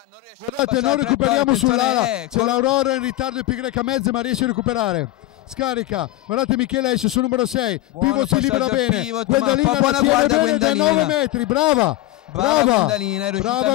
non guardate, tra- recuperiamo sull'ala. eh, C'è con- l'Aurora in ritardo e Pi a mezzo, ma riesce a recuperare. Scarica, guardate Michele esce su numero 6. Buono Pivot si libera bene. Pivot, buona la tiene bene da Gwendalina. 9 metri, brava. Brava Brava, Gwendalina, è brava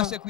asse,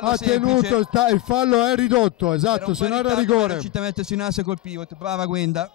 Ha tenuto, il fallo è ridotto, esatto, se no era ma è rigore. riuscita a mettersi in asse col pivot. Brava Gwenda.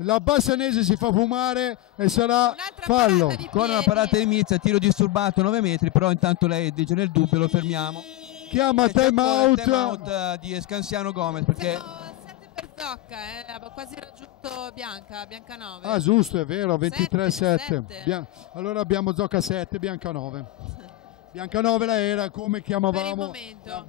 La Bassanese si fa fumare e sarà fallo. Con una piedi. parata di Mizza, tiro disturbato 9 metri, però intanto lei dice nel dubbio lo fermiamo. Chiama time out. time out, eh, di Scansiano Gomez perché Siamo 7 per Zocca, eh. abbiamo quasi raggiunto Bianca, Bianca 9. Ah, giusto, è vero, 23-7. Sette. Bia- allora abbiamo Zocca 7, Bianca 9. Bianca 9 la era come chiamavamo la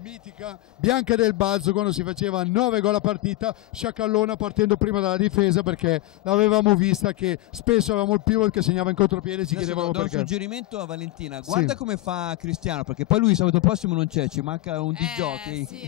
mitica Bianca del Balzo quando si faceva 9 gol a partita, Sciacallona partendo prima dalla difesa perché l'avevamo vista che spesso avevamo il pivot che segnava in contropiede e ci Adesso chiedevamo do un perché. suggerimento a Valentina. Guarda Sì. come fa Cristiano, perché poi lui sabato prossimo non c'è, ci manca un Eh, disc jockey. sì, eh.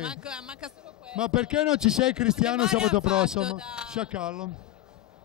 Manca, manca. Ma perché non ci sei Cristiano sabato prossimo? da- Sciacallo.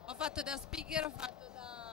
Ho fatto da speaker, ho fatto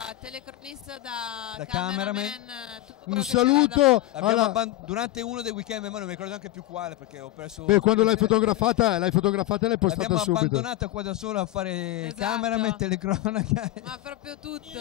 da telecronista, da, Da cameraman, cameraman. Un saluto da- L'abbiamo alla... durante uno dei weekend, ma non mi ricordo anche più quale perché ho perso. Beh, quando l'hai fotografata, l'hai fotografata e l'hai postata L'abbiamo subito. abbandonata qua da sola a fare Esatto. cameraman, telecronaca. Ma proprio tutto.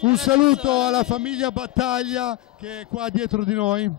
Un saluto alla famiglia Battaglia che è qua dietro di noi.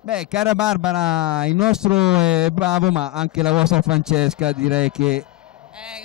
Beh, cara Barbara, il nostro è bravo, ma anche la vostra Francesca direi che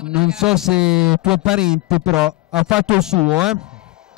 non gara- so se tuo parente, però ha fatto il suo, eh.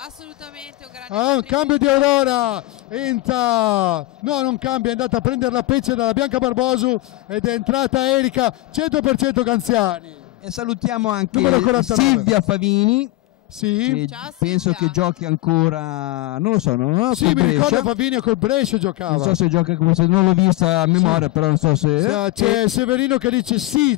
Assolutamente un grande Ah, un cambio di Aurora. Entra. No, non cambia, è andata a prendere la peccia dalla Bianca Barbosu ed è entrata Erika 100% Canziani. E salutiamo anche Numero 49. Silvia Favini, Sì. Ciao, penso Silvia. che giochi ancora, non lo so, non ho Sì, mi ricordo Favinio col Brescia giocava. non so se gioca come se non l'ho vista a memoria, però non so se... C'è- C'è Severino che dice sì,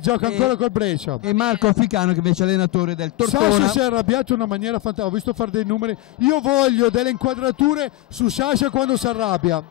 gioca E- ancora col Brescia. E Marco Africano che invece è allenatore del Sasha Tortona. si è arrabbiato in una maniera fantastica. Ho visto fare dei numeri. Io voglio delle inquadrature su Sasha quando si arrabbia.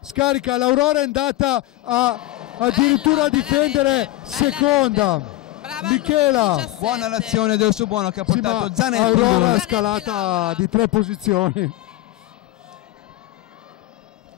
Scarica, l'Aurora è andata a addirittura a Bella, difendere bella seconda. Brava Michela. Lu- 17. Buona l'azione del suo buono che ha Sì, portato ma Zanetti. Aurora scalata di tre posizioni.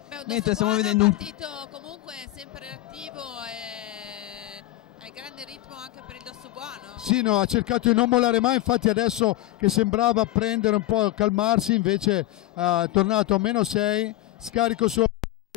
Beh, Mentre stiamo vedendo un- partito comunque sempre attivo e ha grande ritmo anche per il Dosso Buono. Sì, no, ha cercato di non mollare mai, infatti adesso che sembrava prendere un po' calmarsi, invece è tornato a meno 6, scarico su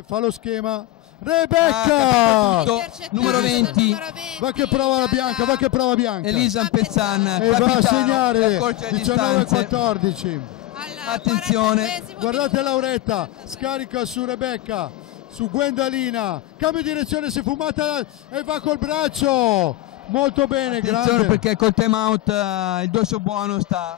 fa lo schema. Rebecca! Ah, numero dal 20. numero 20 Va che prova la bianca, va che prova bianca. Elisa Pezzan, e va a segnare accorcia le distanze. 19-14. Al Attenzione. 40esimo Guardate. Lauretta, scarica su Rebecca, su Gwendalina, cambia direzione, si è fumata e va col braccio. Molto bene, Attenzione grande. perché col time out eh, il dorso buono sta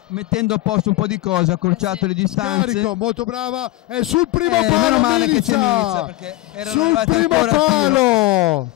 mettendo a posto un po' di cose, ha accorciato le distanze. Carico, molto brava. E sul primo Eh, palo meno male che c'è Milica. Milizia, perché erano Sul primo palo.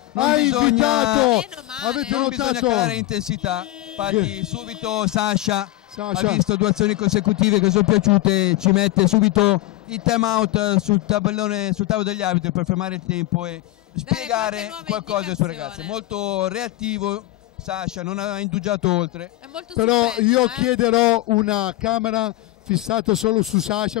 Non ha bisogna- invitato. Avete Non bisogna notato? calare intensità. Infatti subito Sasha, Sasha. ha visto due azioni consecutive che sono piaciute, ci mette subito il time out eh, sul tabellone, sul tavolo degli arbitri per fermare il tempo e spiegare qualcosa sue indicazione. ragazze. Molto reattivo Sasha, non ha indugiato oltre. È molto Però suspenso, io eh. chiederò una camera fissata solo su Sasha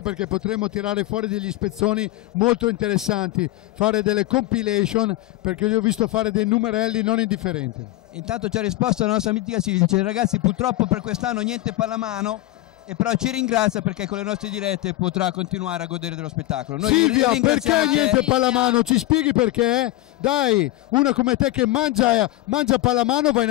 perché potremmo tirare fuori degli spezzoni molto interessanti, fare delle compilation perché gli ho visto fare dei numerelli non indifferenti. Intanto ci ha risposto la nostra mitica Silvia, dice ragazzi purtroppo per quest'anno niente pallamano, e però ci ringrazia perché con le nostre dirette potrà continuare a godere dello spettacolo. Noi Silvia, perché niente pallamano? Ci spieghi perché? Dai, una come te che mangia, mangia pallamano va in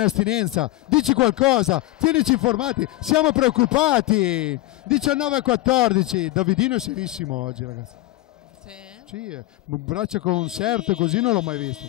astinenza. Dici qualcosa, tienici informati, siamo preoccupati. 19 a 14, Davidino è serissimo oggi ragazzi. Sì. Sì, eh, un braccio con un certo così non l'ho mai visto.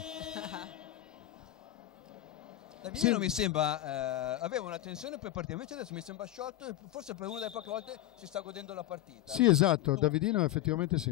Davidino Sì. mi sembra eh, aveva una tensione per partire, invece adesso mi sembra sciolto e forse per una delle poche volte si sta godendo la partita. Sì, esatto, Davidino effettivamente sì.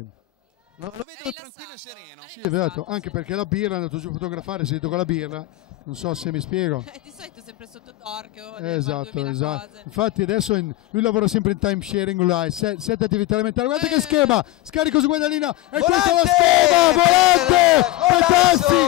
Lo, lo vedo Rilassato. tranquillo e sereno. Sì, è vero, anche perché la birra è andato giù a fotografare, si è con la birra, non so se mi spiego. Eh, di solito è sempre sotto torchio. Eh, esatto, 2000 esatto. cose. Infatti adesso in- lui lavora sempre in time sharing se- sette attività elementari. Guarda che schema, scarico su Guadalina e questo è lo Volante! schema, volante! Golazo!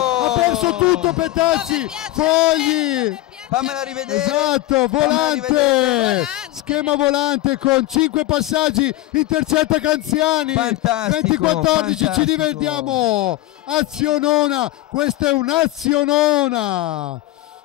Tutto Petazzi, fogli! Fammela rivedere. Esatto, volante, rivedere. schema volante con 5 passaggi, intercetta Canziani, Fantastico, 20-14, ci divertiamo, azionona, questa è un'azionona,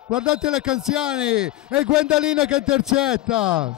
guardate le Canziani e Guendalina che intercetta,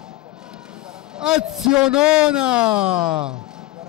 azionona,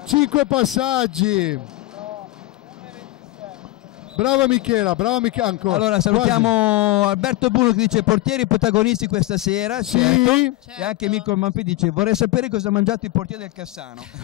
5 passaggi. Brava Michela, brava Michela ancora. Allora salutiamo Alberto Bruno che dice portieri protagonisti questa sera. Quasi. certo. Sì, Certo. E anche Mirko Mampi dice vorrei sapere cosa ha mangiato il portiere del Cassano.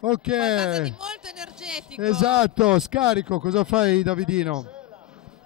ok. Qualcosa di molto energetico. Esatto, scarico, cosa fai Davidino?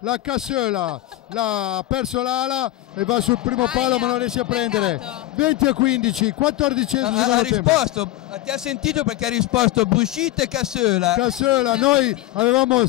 La Cassola l'ha perso l'ala e va sul primo palo ma non riesce a prendere. peccato. 20 a 15, 14 Ha, ha tempo. risposto, ti ha sentito perché ha risposto Buscite e Cassola. Cassola, noi avevamo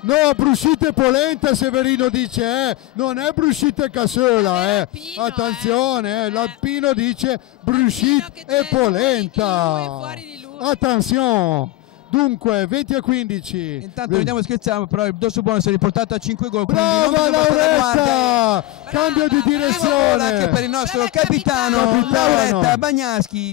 No, bruscite polenta, Severino dice, eh. non è bruscite cassola, eh. Attenzione, eh. eh. l'alpino dice bruscite e polenta. Attenzione. Dunque, 20 a 15. Intanto vediamo scherziamo, però il Dosso Buono si è riportato a 5 gol. Brava. Lauretta! Cambio di gol anche per il direzione. nostro Brava capitano, capitano. Lauretta Bagnaschi, che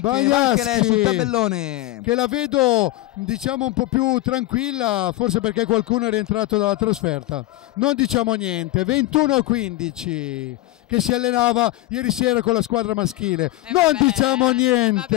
Bagnaschi. sul tabellone. Che la vedo diciamo un po' più tranquilla, forse perché qualcuno è rientrato dalla trasferta. Non diciamo niente, 21 a 15 che si allenava ieri sera con la squadra maschile. Eh, non vabbè, diciamo vabbè, niente.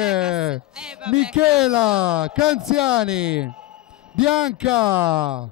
eh, vabbè. Michela Canziani, Bianca,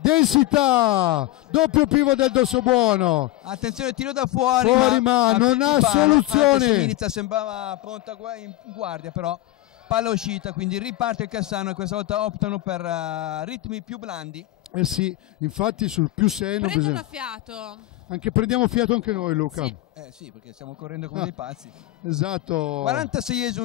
densità, doppio pivo del Dosso Buono. Attenzione, tiro da fuori. Fuori, ma a non ha soluzioni. Siminizza sembrava pronta in guardia, però palla uscita, quindi riparte il Cassano e questa volta optano per eh, ritmi più blandi. Eh sì, infatti sul più 6 non Prendono bisogna... fiato. Anche prendiamo fiato anche noi Luca. Sì. Eh sì, perché stiamo correndo come Ah. dei pazzi. Esatto. 46esimo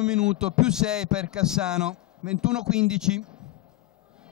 minuto, più 6 per Cassano, 21-15.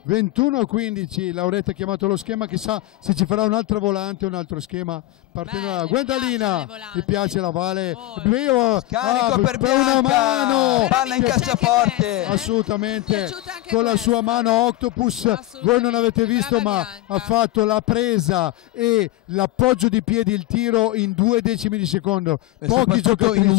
21 a 15, Lauretta ha chiamato lo schema, chissà se ci farà un'altra volante o un altro schema. Partendo Belle, da Guendalina, mi piace la Vale. Io- Carico ah, per una Bianca, mano. palla in cassaforte. eh. Assolutamente, con la sua mano octopus, voi non avete visto ma Bianca. ha fatto la presa e l'appoggio di piedi, il tiro in due decimi di secondo. E Pochi soprattutto in un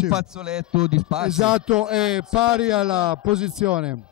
fazzoletto di spazio. Esatto, è pari alla posizione.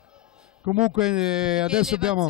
Comunque eh, adesso abbiamo,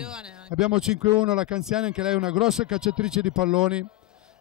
abbiamo 5-1 la Canziani, anche lei è una grossa cacciatrice di palloni.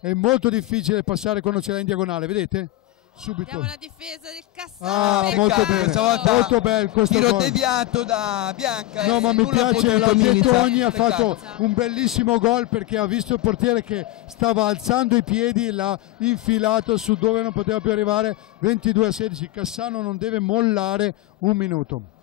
È molto difficile passare quando ce l'ha in diagonale, vedete? Subito. Vediamo la difesa del Cassano. Ah, molto bene. Molto bello questo Tiro gol. deviato da Bianca. No, ma mi nulla ha piace la. Pietoni ha fatto un bellissimo gol perché ha visto il portiere che stava alzando i piedi e l'ha infilato su dove non poteva più arrivare 22 a 16 Cassano non deve mollare un minuto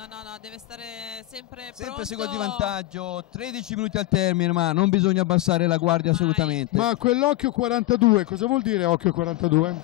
No. No, no, deve stare sempre Sempre pronto. se gol di vantaggio, 13 minuti al termine, ma non bisogna abbassare la guardia Mai. assolutamente. ma quell'occhio 42 cosa vuol dire occhio 42?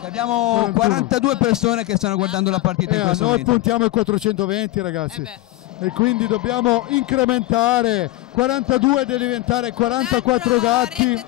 Che Abbiamo 41. 42 persone che stanno guardando la partita Eh, in questo noi momento. puntiamo ai 420 ragazzi Eh e quindi dobbiamo incrementare 42 deve diventare 44 Dentro gatti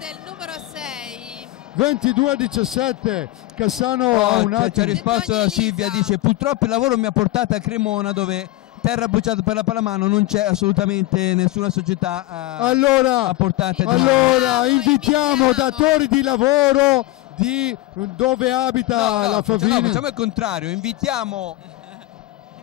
rete del numero 6. 22 a 17 Cassano Oh, ha un c'è- c'è attimo risposto da Silvia, dice purtroppo il lavoro mi ha portato a Cremona dove terra bruciata per la pallamano non c'è assolutamente nessuna società a, allora a portata. Allora, Invitiamo, datori di lavoro di dove abita No, no, la facciamo- Favini. no, facciamo il contrario, invitiamo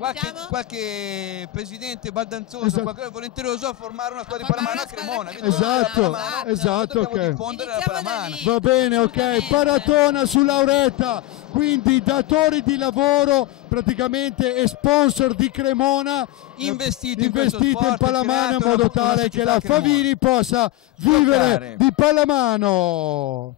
Qualche, qualche presidente baldanzoso, Esatto. qualcuno volenteroso a formare una squadra di pallamano a Cremona. Esatto, la pallamano, esatto, dobbiamo ok. diffondere la Iniziamo da pallamano. lì. Va bene, ok. Paratona su Lauretta, quindi datori di lavoro praticamente e sponsor di Cremona Investiti in questo investiti in sport, Pallamano in modo tale che la. Favini possa vivere Giocare. di Pallamano.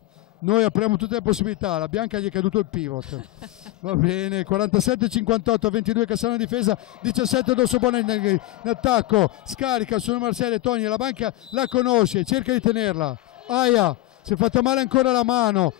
Noi apriamo tutte le possibilità, la Bianca gli è caduto il pivot. Va bene, 47-58, 22 Cassano in difesa, 17 Dossobona in, in attacco, scarica su Marcello Togni, la banca la conosce, cerca di tenerla. Aia, si è fatta male ancora la mano.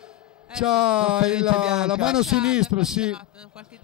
Eh, C'ha la. Esatto, mano sinistra, sì.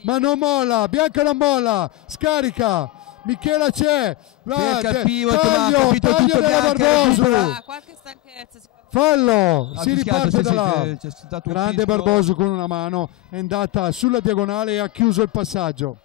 Ma non molla, Bianca non molla, scarica. Michela c'è, va, Cerca il pivot, ma ha taglio, capito taglio tutto della recupera. Ah, qualche stanchezza. Fallo, si riparte da là. Grande. Barbosu con una mano, è andata sulla diagonale e ha chiuso il passaggio.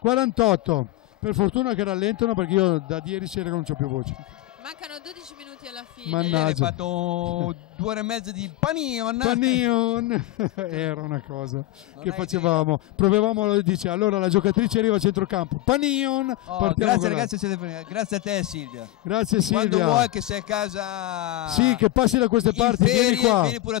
48, per fortuna che rallentano perché io da ieri sera non c'ho più voce. Mancano 12 minuti alla fine. Mannaggia. Hai fatto due ore e mezza di panion. Panion era una cosa che hai facevamo. Provavamo, lo dice, allora la giocatrice arriva a centrocampo. Panion, Oh, partiamo grazie ragazzi, siete- grazie a te Silvia. Grazie Quando Silvia. vuoi che sei a casa Sì, che passi da queste parti, ferie, vieni qua. vieni pure a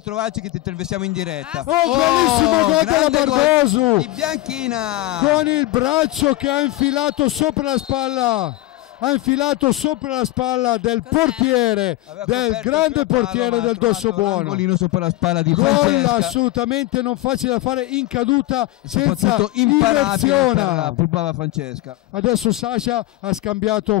trovarci che ti intervistiamo in diretta. Ah, Oh, bellissimo gol della Barbosu Di Bianchina. con il braccio che ha infilato sopra la spalla. Ha infilato sopra la spalla del portiere, del grande portiere del Dosso Buono. sopra la spalla di Gol assolutamente non facile da fare in caduta senza la più brava Francesca. Adesso Sasha ha scambiato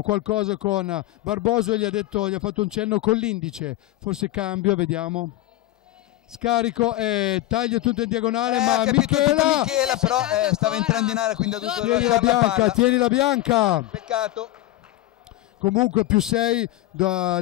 qualcosa con Barboso e gli ha, detto, gli ha fatto un cenno con l'indice. Forse cambio, vediamo. Scarico e taglio tutto in diagonale, Eh, ma Michela Michela, però eh, stava entrando in area, quindi ha dovuto tieni la la bianca, palla. tieni la bianca. Peccato. Comunque più 6,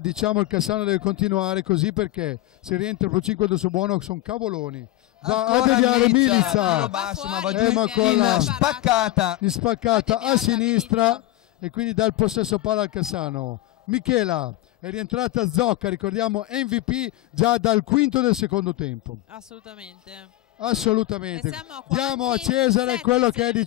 diciamo il Cassano deve continuare così perché se rientra pro 5 del suo buono sono cavoloni. Va a deviare Milizza, tiro basso, ma fuori Eh, ma perché con in la- spaccata. in spaccata a sinistra e quindi dà il possesso palla al Cassano. Michela è rientrata Zocca, ricordiamo MVP già dal quinto del secondo tempo. Assolutamente. Assolutamente. A Diamo a? Cesare Sette quello che è di.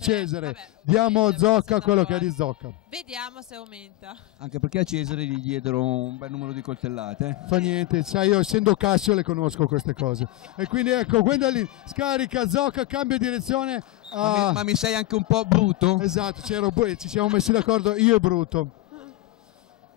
Cesare. Vabbè, Diamo a Zocca quello che è di Zocca. Vediamo se aumenta. Anche perché a Cesare gli diedero un bel numero di coltellate. eh. Fa niente, sai, io essendo Cassio le conosco queste cose. E quindi ecco, Gwendolyn scarica Zocca, cambia direzione. Ma, mi, a- ma mi sei anche un po' brutto? Esatto, ci siamo messi d'accordo io e Bruto.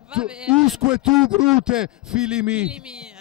Va Tu, bene. usque tu brute, filimi. Filimi, eh.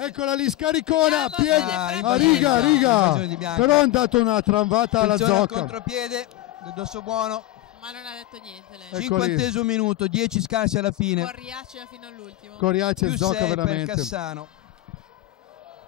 Eccola lì, scaricona, piede. se Ah, A riga, riga. Però è dato una tramvata alla Zocca. contropiede del Dosso Buono. Ma non ha detto niente lei. Cinquantesimo minuto, 10 scarsi alla fine. Corriaccia fino all'ultimo. Coriace e Più Zocca 6 per veramente. Cassano.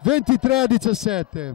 23 a 17.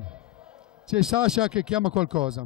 C'è Sasha che chiama qualcosa.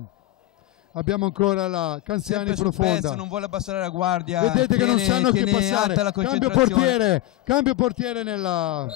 Abbiamo ancora la Canziani profonda. pezzo, non vuole abbassare la guardia. Vedete che non tiene- sanno che tiene passare. Cambio portiere, cambio portiere nella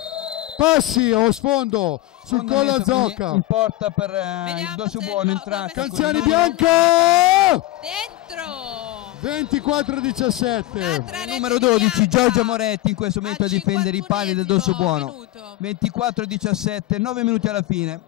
passi o sfondo sul Secondo collo me a Zocca. In porta per eh, il Dosso Buono no, entrata. Canziani bianca! Dentro! 24 a 17. Un'altra rete Numero di 12, Bianca. Giorgia Moretti in questo momento a difendere i pali del Dosso 51esimo Buono. minuto. 24 a 17, 9 minuti alla fine.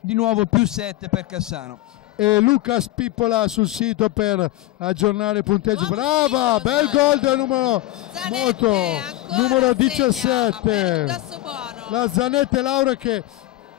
Di nuovo più 7 per Cassano. E Lucas Pippola sul sito per aggiornare il punteggio. Brava, bel Zanetti. gol del numero Zanetti molto ancora numero segna per 17. il Dosso Buono. La Zanette Laura che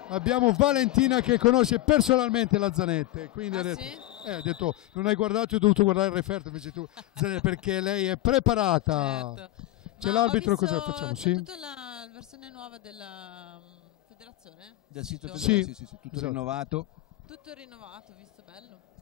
abbiamo Valentina che conosce personalmente la Zanette. Quindi Ah, ha detto, sì? eh, ha detto, non hai guardato, hai dovuto guardare il referto invece tu, Zanette, perché lei è preparata. Certo. C'è l'arbitro, ho cosa facciamo? Sì? tutta la versione nuova della mm, federazione? Del sito Giusto? Sì. sì, sì, sì, tutto Esatto. rinnovato. Tutto rinnovato, ho visto.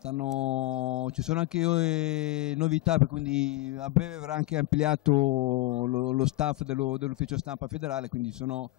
Stanno- ci sono anche eh, novità, quindi a breve verrà anche ampliato lo, lo staff dello- dell'ufficio stampa federale, quindi sono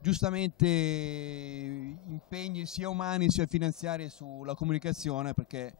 giustamente impegni sia umani sia finanziari sulla comunicazione perché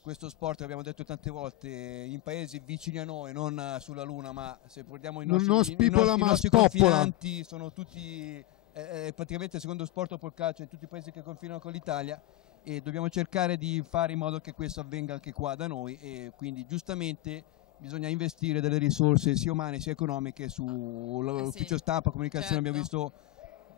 questo sport, abbiamo detto tante volte, in paesi vicini a noi, non sulla Luna, ma se guardiamo i nostri, non i- i spipola, nostri- i ma nostri spoppola. confinanti, sono tutti eh, eh, praticamente il secondo sport dopo il calcio in tutti i paesi che confinano con l'Italia e dobbiamo cercare di fare in modo che questo avvenga anche qua da noi e quindi giustamente bisogna investire delle risorse sia umane sia economiche sull'ufficio Eh sì, stampa, comunicazione, abbiamo certo. visto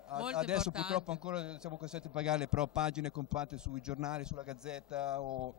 a- Molto adesso importante. purtroppo ancora siamo costretti a pagare però pagine compatte sui giornali, sulla gazzetta o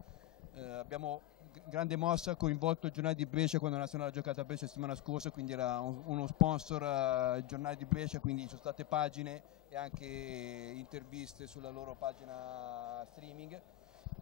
Eh, abbiamo grande mossa coinvolto il giornale di Brescia quando la nazionale ha giocato a Brescia la settimana scorsa, quindi era un- uno sponsor eh, il giornale di Brescia, quindi ci sono state pagine e anche interviste sulla loro pagina streaming.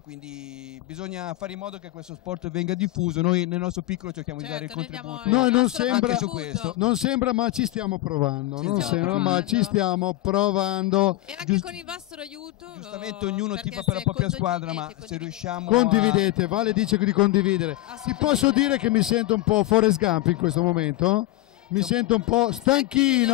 Quindi bisogna fare in modo che questo sport venga diffuso. Noi nel nostro piccolo cerchiamo di dare il Certo, diamo contributo. Noi il non sembra- Anche su contributo. questo. Non sembra, ma ci stiamo provando. Ci Non stiamo sembra, ma provando. ci stiamo provando. E anche Giust- con il vostro aiuto. Giustamente ognuno tifa per la propria squadra, ma se riusciamo Condividete, Vale dice di condividere. Ti posso dire che mi sento un po' Forrest Gump in questo momento? Mi sento un po' stanchino.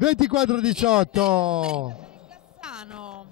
24-18 Cassano.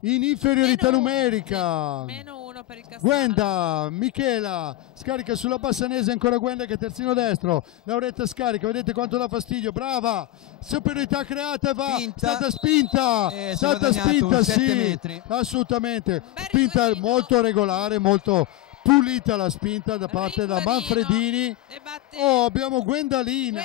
in inferiorità Meno- numerica. Meno uno per il Cassano. Guenda, Michela, scarica sulla Bassanese, ancora Guenda che è terzino destro, Lauretta scarica, vedete quanto dà fastidio, brava, superiorità creata va, Spinta. stata spinta, Eh, è stata spinta, sette sì, metri. assolutamente, spinta molto regolare, molto pulita la spinta da parte da Riguardino. Manfredini, E batte oh abbiamo Gwendalina,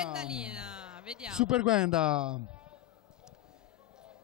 Gwendalina. Vediamo. super Gwenda,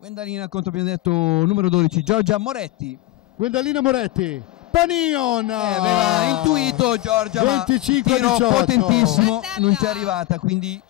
Wendalina contro abbiamo detto numero 12 Giorgia Moretti. Gwendalina Moretti, Panion, Eh, aveva intuito Giorgia, ma 25 tiro 18. potentissimo, non ci è arrivata, quindi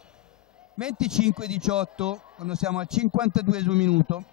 25-18 quando siamo al 52 minuto.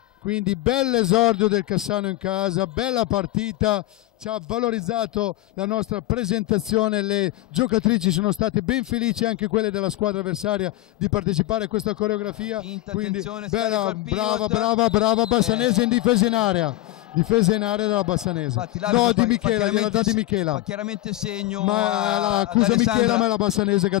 Quindi bell'esordio del Cassano in casa, bella partita, ci ha valorizzato la nostra presentazione, le giocatrici sono state ben felici, anche quelle della squadra avversaria, di partecipare a questa coreografia. Finta, Quindi bella, brava, brava, brava Bassanese Eh. in difesa in area. Difesa in area della Bassanese. Infatti, No, di Michela, gliela dà di Michela. Fa chiaramente segno Ma a- la, ad accusa Alessandra. Michela, ma è la Bassanese che ha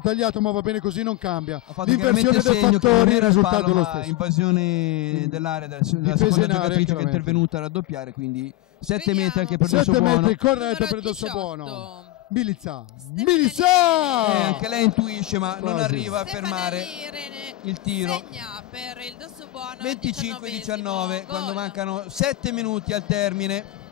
tagliato, ma va bene così, non cambia. L'inversione dei fattori, il risultato è lo stesso. invasione dell'area della, della seconda giocatrice che è intervenuta a raddoppiare, quindi 7 Vediamo. metri anche per 7 Dosso Buono. metri, corretto per Dosso 18. Buono. Milizza. Milizza! Eh, anche lei intuisce ma non Quasi. arriva a fermare Irene il tiro. Segna per il Dosso Buono. 25-19 quando Gol. mancano 7 minuti al termine.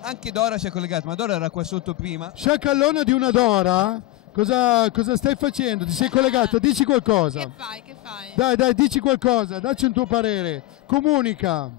Anche Dora si è collegata, ma Dora era qua sotto prima. Sciacallona di una Dora, cosa, cosa stai facendo? Ti sei collegato? Dici qualcosa. Che fai? Che fai? Dai, dai, dici qualcosa, dacci un tuo parere. Comunica.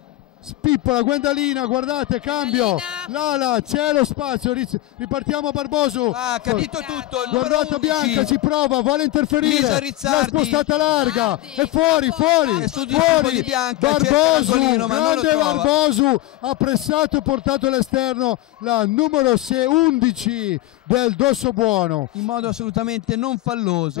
Spippola, Gwendalina, guardate, cambio. Lala, c'è lo spazio, ri- ripartiamo Barboso. Ah, ha capito tutto. 11. Bianca, ci prova, vuole interferire. L'ha Rizzardi. spostata larga. È fuori, campo, fuori, È fuori. di Bianca, lo grande trova. Barbosu, ha pressato e portato all'esterno la numero 6, 11 del Dosso Buono. In modo assolutamente non falloso.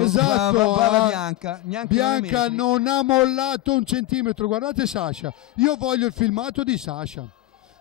Esatto, Brava, brava ah, Bianca. Neanche Bianca non ha mollato un centimetro. Guardate Sasha, io voglio il filmato di Sasha.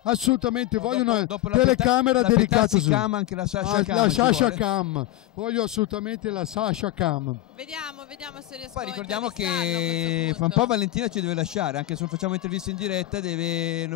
Assolutamente, No, voglio dopo- una dopo telecamera peta- la dedicata su Cam, anche la Sasha Ah, Cam la Sasha. Cam. Voglio assolutamente la Sasha Cam. Vediamo, vediamo se riesco Poi ricordiamo che fra un po' Valentina ci deve lasciare, anche se non facciamo interviste in diretta, deve, lo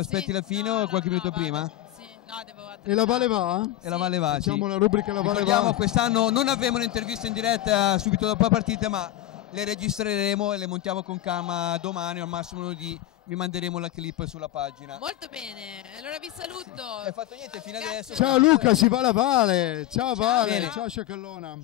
aspetti Sì, la fine no, o no, qualche no, minuto prima? Sì, no, devo E la Vale va? E la Vale va, sì. Facciamo la rubrica La Vale Ricordiamo va. quest'anno non avremo un'intervista in diretta subito dopo la partita, ma le registreremo e le montiamo con calma domani, al massimo lunedì vi manderemo la clip sulla pagina. Molto bene, allora vi saluto. Hai fatto niente fino adesso. Ciao Luca, si va la Vale. Ciao Vale, Bene. ciao Sciacallona.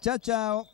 Ciao ciao.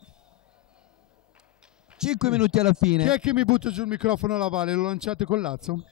5 minuti alla fine. Chi è che mi butta giù il microfono alla Vale? Lo lanciate col lazzo?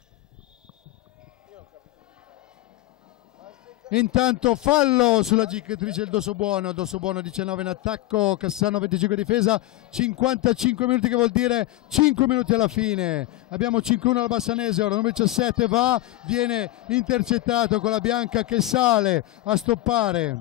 Intanto fallo sulla giocatrice del Dosso Buono, Dosso Buono 19 in attacco, Cassano 25 in difesa, 55 minuti che vuol dire 5 minuti alla fine. Abbiamo 5-1 alla Bassanese, ora numero 17 va, viene intercettato con la Bianca che sale a stoppare.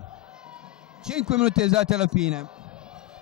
5 minuti esatti alla fine.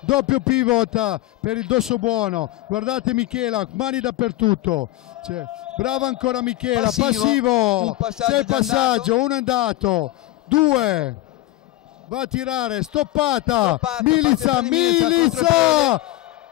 Doppio pivot per il dosso buono. Guardate Michela mani dappertutto. Cioè, brava ancora Michela Passivo, passivo, passaggio sei passaggio uno è andato. Due. Va a tirare stoppata, Stoppata, Milica contropiede.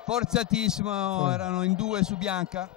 Forzatissimo, erano in due su Bianca.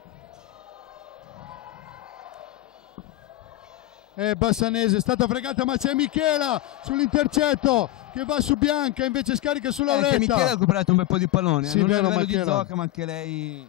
E Bassanese è stata fregata ma c'è Michela sull'intercetto che va su Bianca invece scarica sulla Anche Michela ha recuperato un bel po' di palloni. eh. Sì, non vero, a di. Zocca, ma anche lei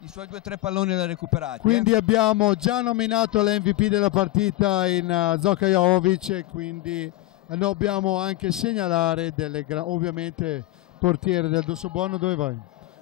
i suoi due o tre palloni li ha recuperati. quindi eh. abbiamo già nominato l'MVP della partita in uh, Zoka Jovic e quindi eh, dobbiamo anche segnalare delle ovviamente portiere del Dosso Buono dove vai?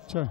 Cioè,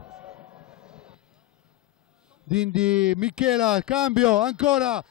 Dindi, Michela, cambio, ancora,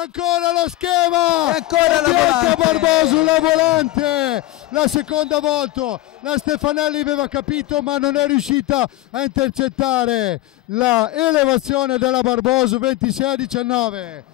ancora lo schema! E ancora la volante! Barboso, la volante! La seconda volta, la Stefanelli aveva capito ma non è riuscita a intercettare la elevazione della Barboso 26 a 19.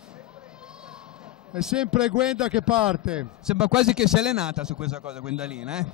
È sempre Gwenda che parte. Sembra quasi che sia allenata su questa cosa, Gwendalina. Eh?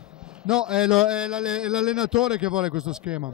No, è, l'allenatore che vuole questo schema.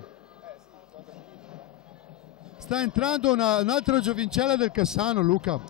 Sta entrando una- un'altra giovincella del Cassano, Luca.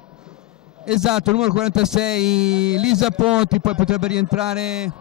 Esatto, numero 46, Lisa Ponti, poi potrebbe rientrare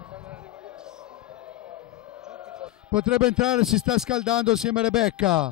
Potrebbe entrare, si sta scaldando assieme a Rebecca.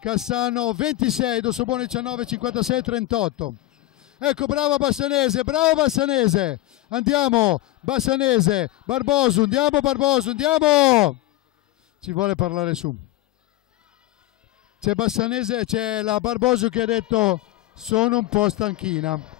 Cassano 26, Dossobone 19, 56, 38. Ecco, brava Bassanese, brava Bassanese. Andiamo, Bassanese, Barboso, andiamo Barboso, andiamo. Ci vuole parlare su. C'è Bassanese, c'è la Barboso che ha detto sono un po' stanchina.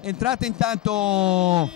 Entrata intanto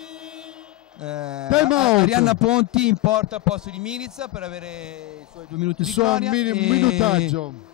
eh. Arianna Ponti in porta al posto di Milizza per avere i suoi due minuti di suo e minutaggio.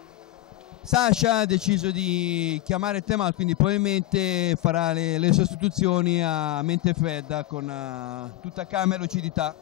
Sasha ha deciso di chiamare out, quindi probabilmente farà le, le sostituzioni a mente fredda con eh, tutta calma e lucidità.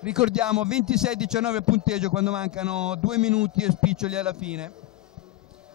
Ricordiamo 26-19 punteggio quando mancano due minuti e spiccioli alla fine.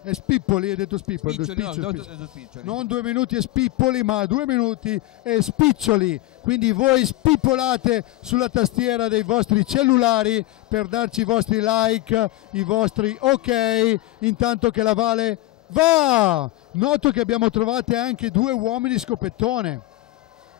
E Spippoli, hai detto Spippoli. due Spiccioli, no, spiccioli, spiccioli. spiccioli. non due minuti e spippoli, ma due minuti e spiccioli. Quindi voi spippolate sulla tastiera dei vostri cellulari per darci i vostri like, i vostri ok, intanto che la Vale va. Noto che abbiamo trovato anche due uomini scopettone.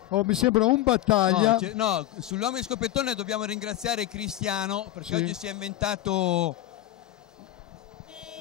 Oh, mi sembra un battaglia. No, no, sull'uomo di scopettone dobbiamo ringraziare Cristiano perché Sì. oggi si è inventato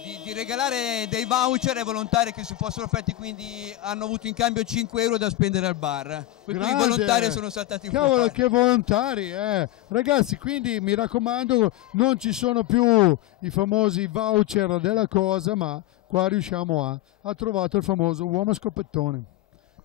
di, di regalare dei voucher ai volontari che si fossero offerti, quindi hanno avuto in cambio 5 euro da spendere al bar. Per cui i volontari sono saltati Cavolo, fuori. che volontari, eh. Ragazzi, quindi mi raccomando, non ci sono più i famosi voucher della cosa, ma qua riusciamo a. Ha trovato il famoso uomo scopettone.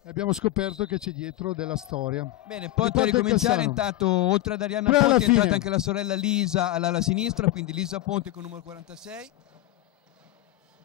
Abbiamo scoperto che c'è dietro della storia. Bene, poi il ricominciare intanto, oltre ad Arianna Poi alla è entrata anche la sorella Lisa all'ala sinistra, quindi Lisa Ponte con numero 46,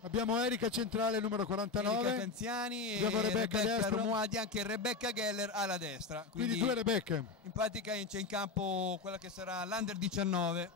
Abbiamo Erika Centrale, numero Erika 49. Canziani Abbiamo e Rebecca Rebecca. Romualdi, anche Rebecca Geller alla destra. Quindi due Rebecche. In pratica c'è in campo quella che sarà l'Under 19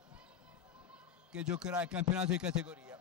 che giocherà il campionato di categoria.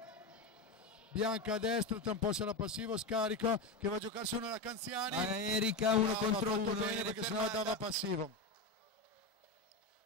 Bianca a destra, tra un po' sarà passivo, scarico, che va a giocarsi uno alla Canziani. Erika uno Brava, contro uno. bene viene perché sennò dava passivo.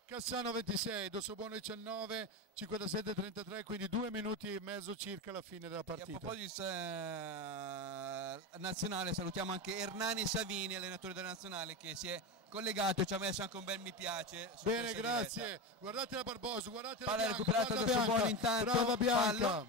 Cassano 26, Dossobuono 19, 57 33, quindi due minuti e mezzo circa alla fine della E a partita. proposito eh, nazionale salutiamo anche Ernani Savini, allenatore della nazionale che si è collegato e ci ha messo anche un bel mi piace. Bene, grazie. diretta. Guardate la Barboso, guardate Palla la Bianca, recuperata da. Soboni intanto, Brava Bianca. fallo.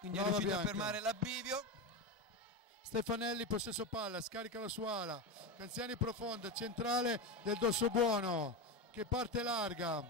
Quindi Brava è riuscito Bianca. a fermare l'abbrivio. Stefanelli, possesso palla, scarica la sua ala. Canziani profonda, centrale del Dossobuono che parte larga.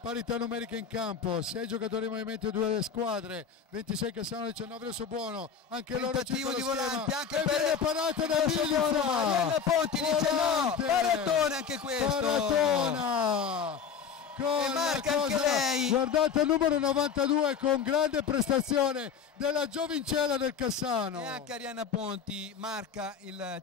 Parità numerica in campo, 6 giocatori in movimento, due delle squadre, 26 Cassano, 19 Dossobuono, anche loro Tentativo di volante anche e per viene parata da Milizza. Marianna Ponti dice no, paratone anche questo. Paratona. Con E marca anche lei. Guardate il numero 92 con grande prestazione della giovincella del Cassano. E anche Arianna Ponti marca il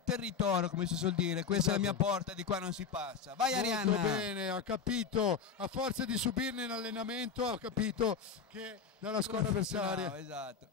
territorio, come si suol dire. Questa è la mia Esatto. porta, di qua non si passa. Vai Molto Arianna. bene, ha capito, a forza di subirne in allenamento, ha capito che dalla squadra avversaria. funzionava, Esatto.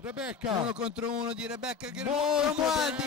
Rebecca, Uno contro uno di Rebecca Romualdi.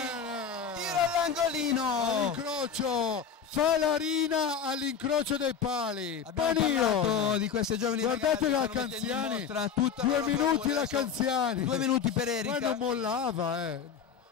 Tiro all'angolino. all'incrocio, Falarina all'incrocio dei pali. Panino. di queste giovani Guardate la Canziani, mostra due minuti la Canziani. Due minuti per Ma Erika. non mollava, eh.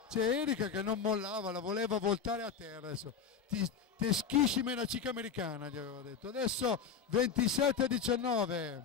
C'è Erika che non mollava, la voleva voltare a terra adesso. Ti, te schiscime una cica americana, gli aveva detto. Adesso 27 a 19.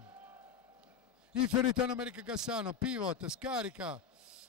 Inferiorità numerica Cassano, pivot, scarica.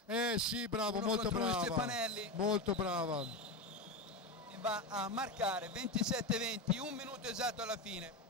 Eh sì, bravo, Uno molto brava. Stefanelli. Molto brava. E va a marcare 27-20, un minuto esatto alla fine.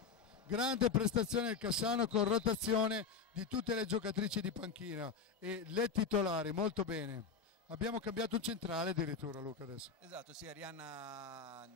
Grande prestazione del Cassano con rotazione di tutte le giocatrici di panchina e le titolari, molto bene. Abbiamo cambiato un centrale addirittura Luca adesso. Esatto, sì, Arianna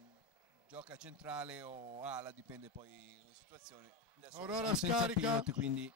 gioca centrale o ala, dipende poi dalla situazione. Adesso Aurora scarica. pivot, quindi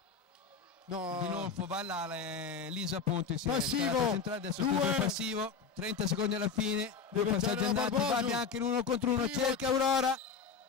No. Dinolfo va e Lisa Ponte si Passivo, centrale, adesso due. passivo 30 secondi alla fine due passaggi andati. Fabio anche in uno contro uno Primo- cerca Aurora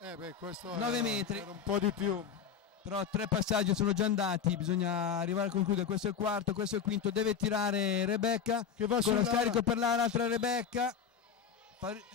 Eh beh, questo Nove era- metri. era un po' di più. però tre passaggi sono già andati bisogna arrivare a concludere questo è il quarto questo è il quinto deve tirare Rebecca Che va con lo scarico per l'ala altra Rebecca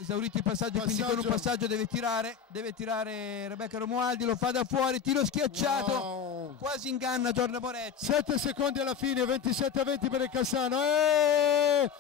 esauriti i passaggi quindi con un Passaggio. passaggio deve tirare deve tirare Rebecca Romualdi lo fa da fuori tiro schiacciato Wow. quasi inganna Giorgia Moretti 7 secondi alla fine, 27 a 20 per il Cassano. E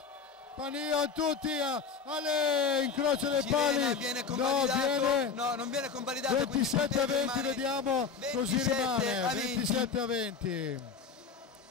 tutti a Ale, incrocio dei Sirena pali. viene no, viene no non viene convalidato quindi 27 a potrebbe 20, rimanere vediamo, così 27 rimane. a 20. 27 a 20.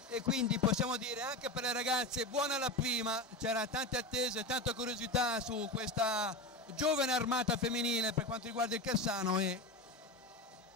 E quindi possiamo dire anche per le ragazze buona la prima c'era tante attese tanta curiosità su questa giovane armata femminile per quanto riguarda il Cassano e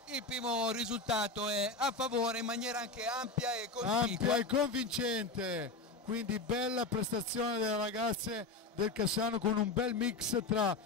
il primo risultato è a favore in maniera anche ampia e Ampia cospicua e convincente. Quindi bella prestazione delle ragazze del Cassano con un bel mix tra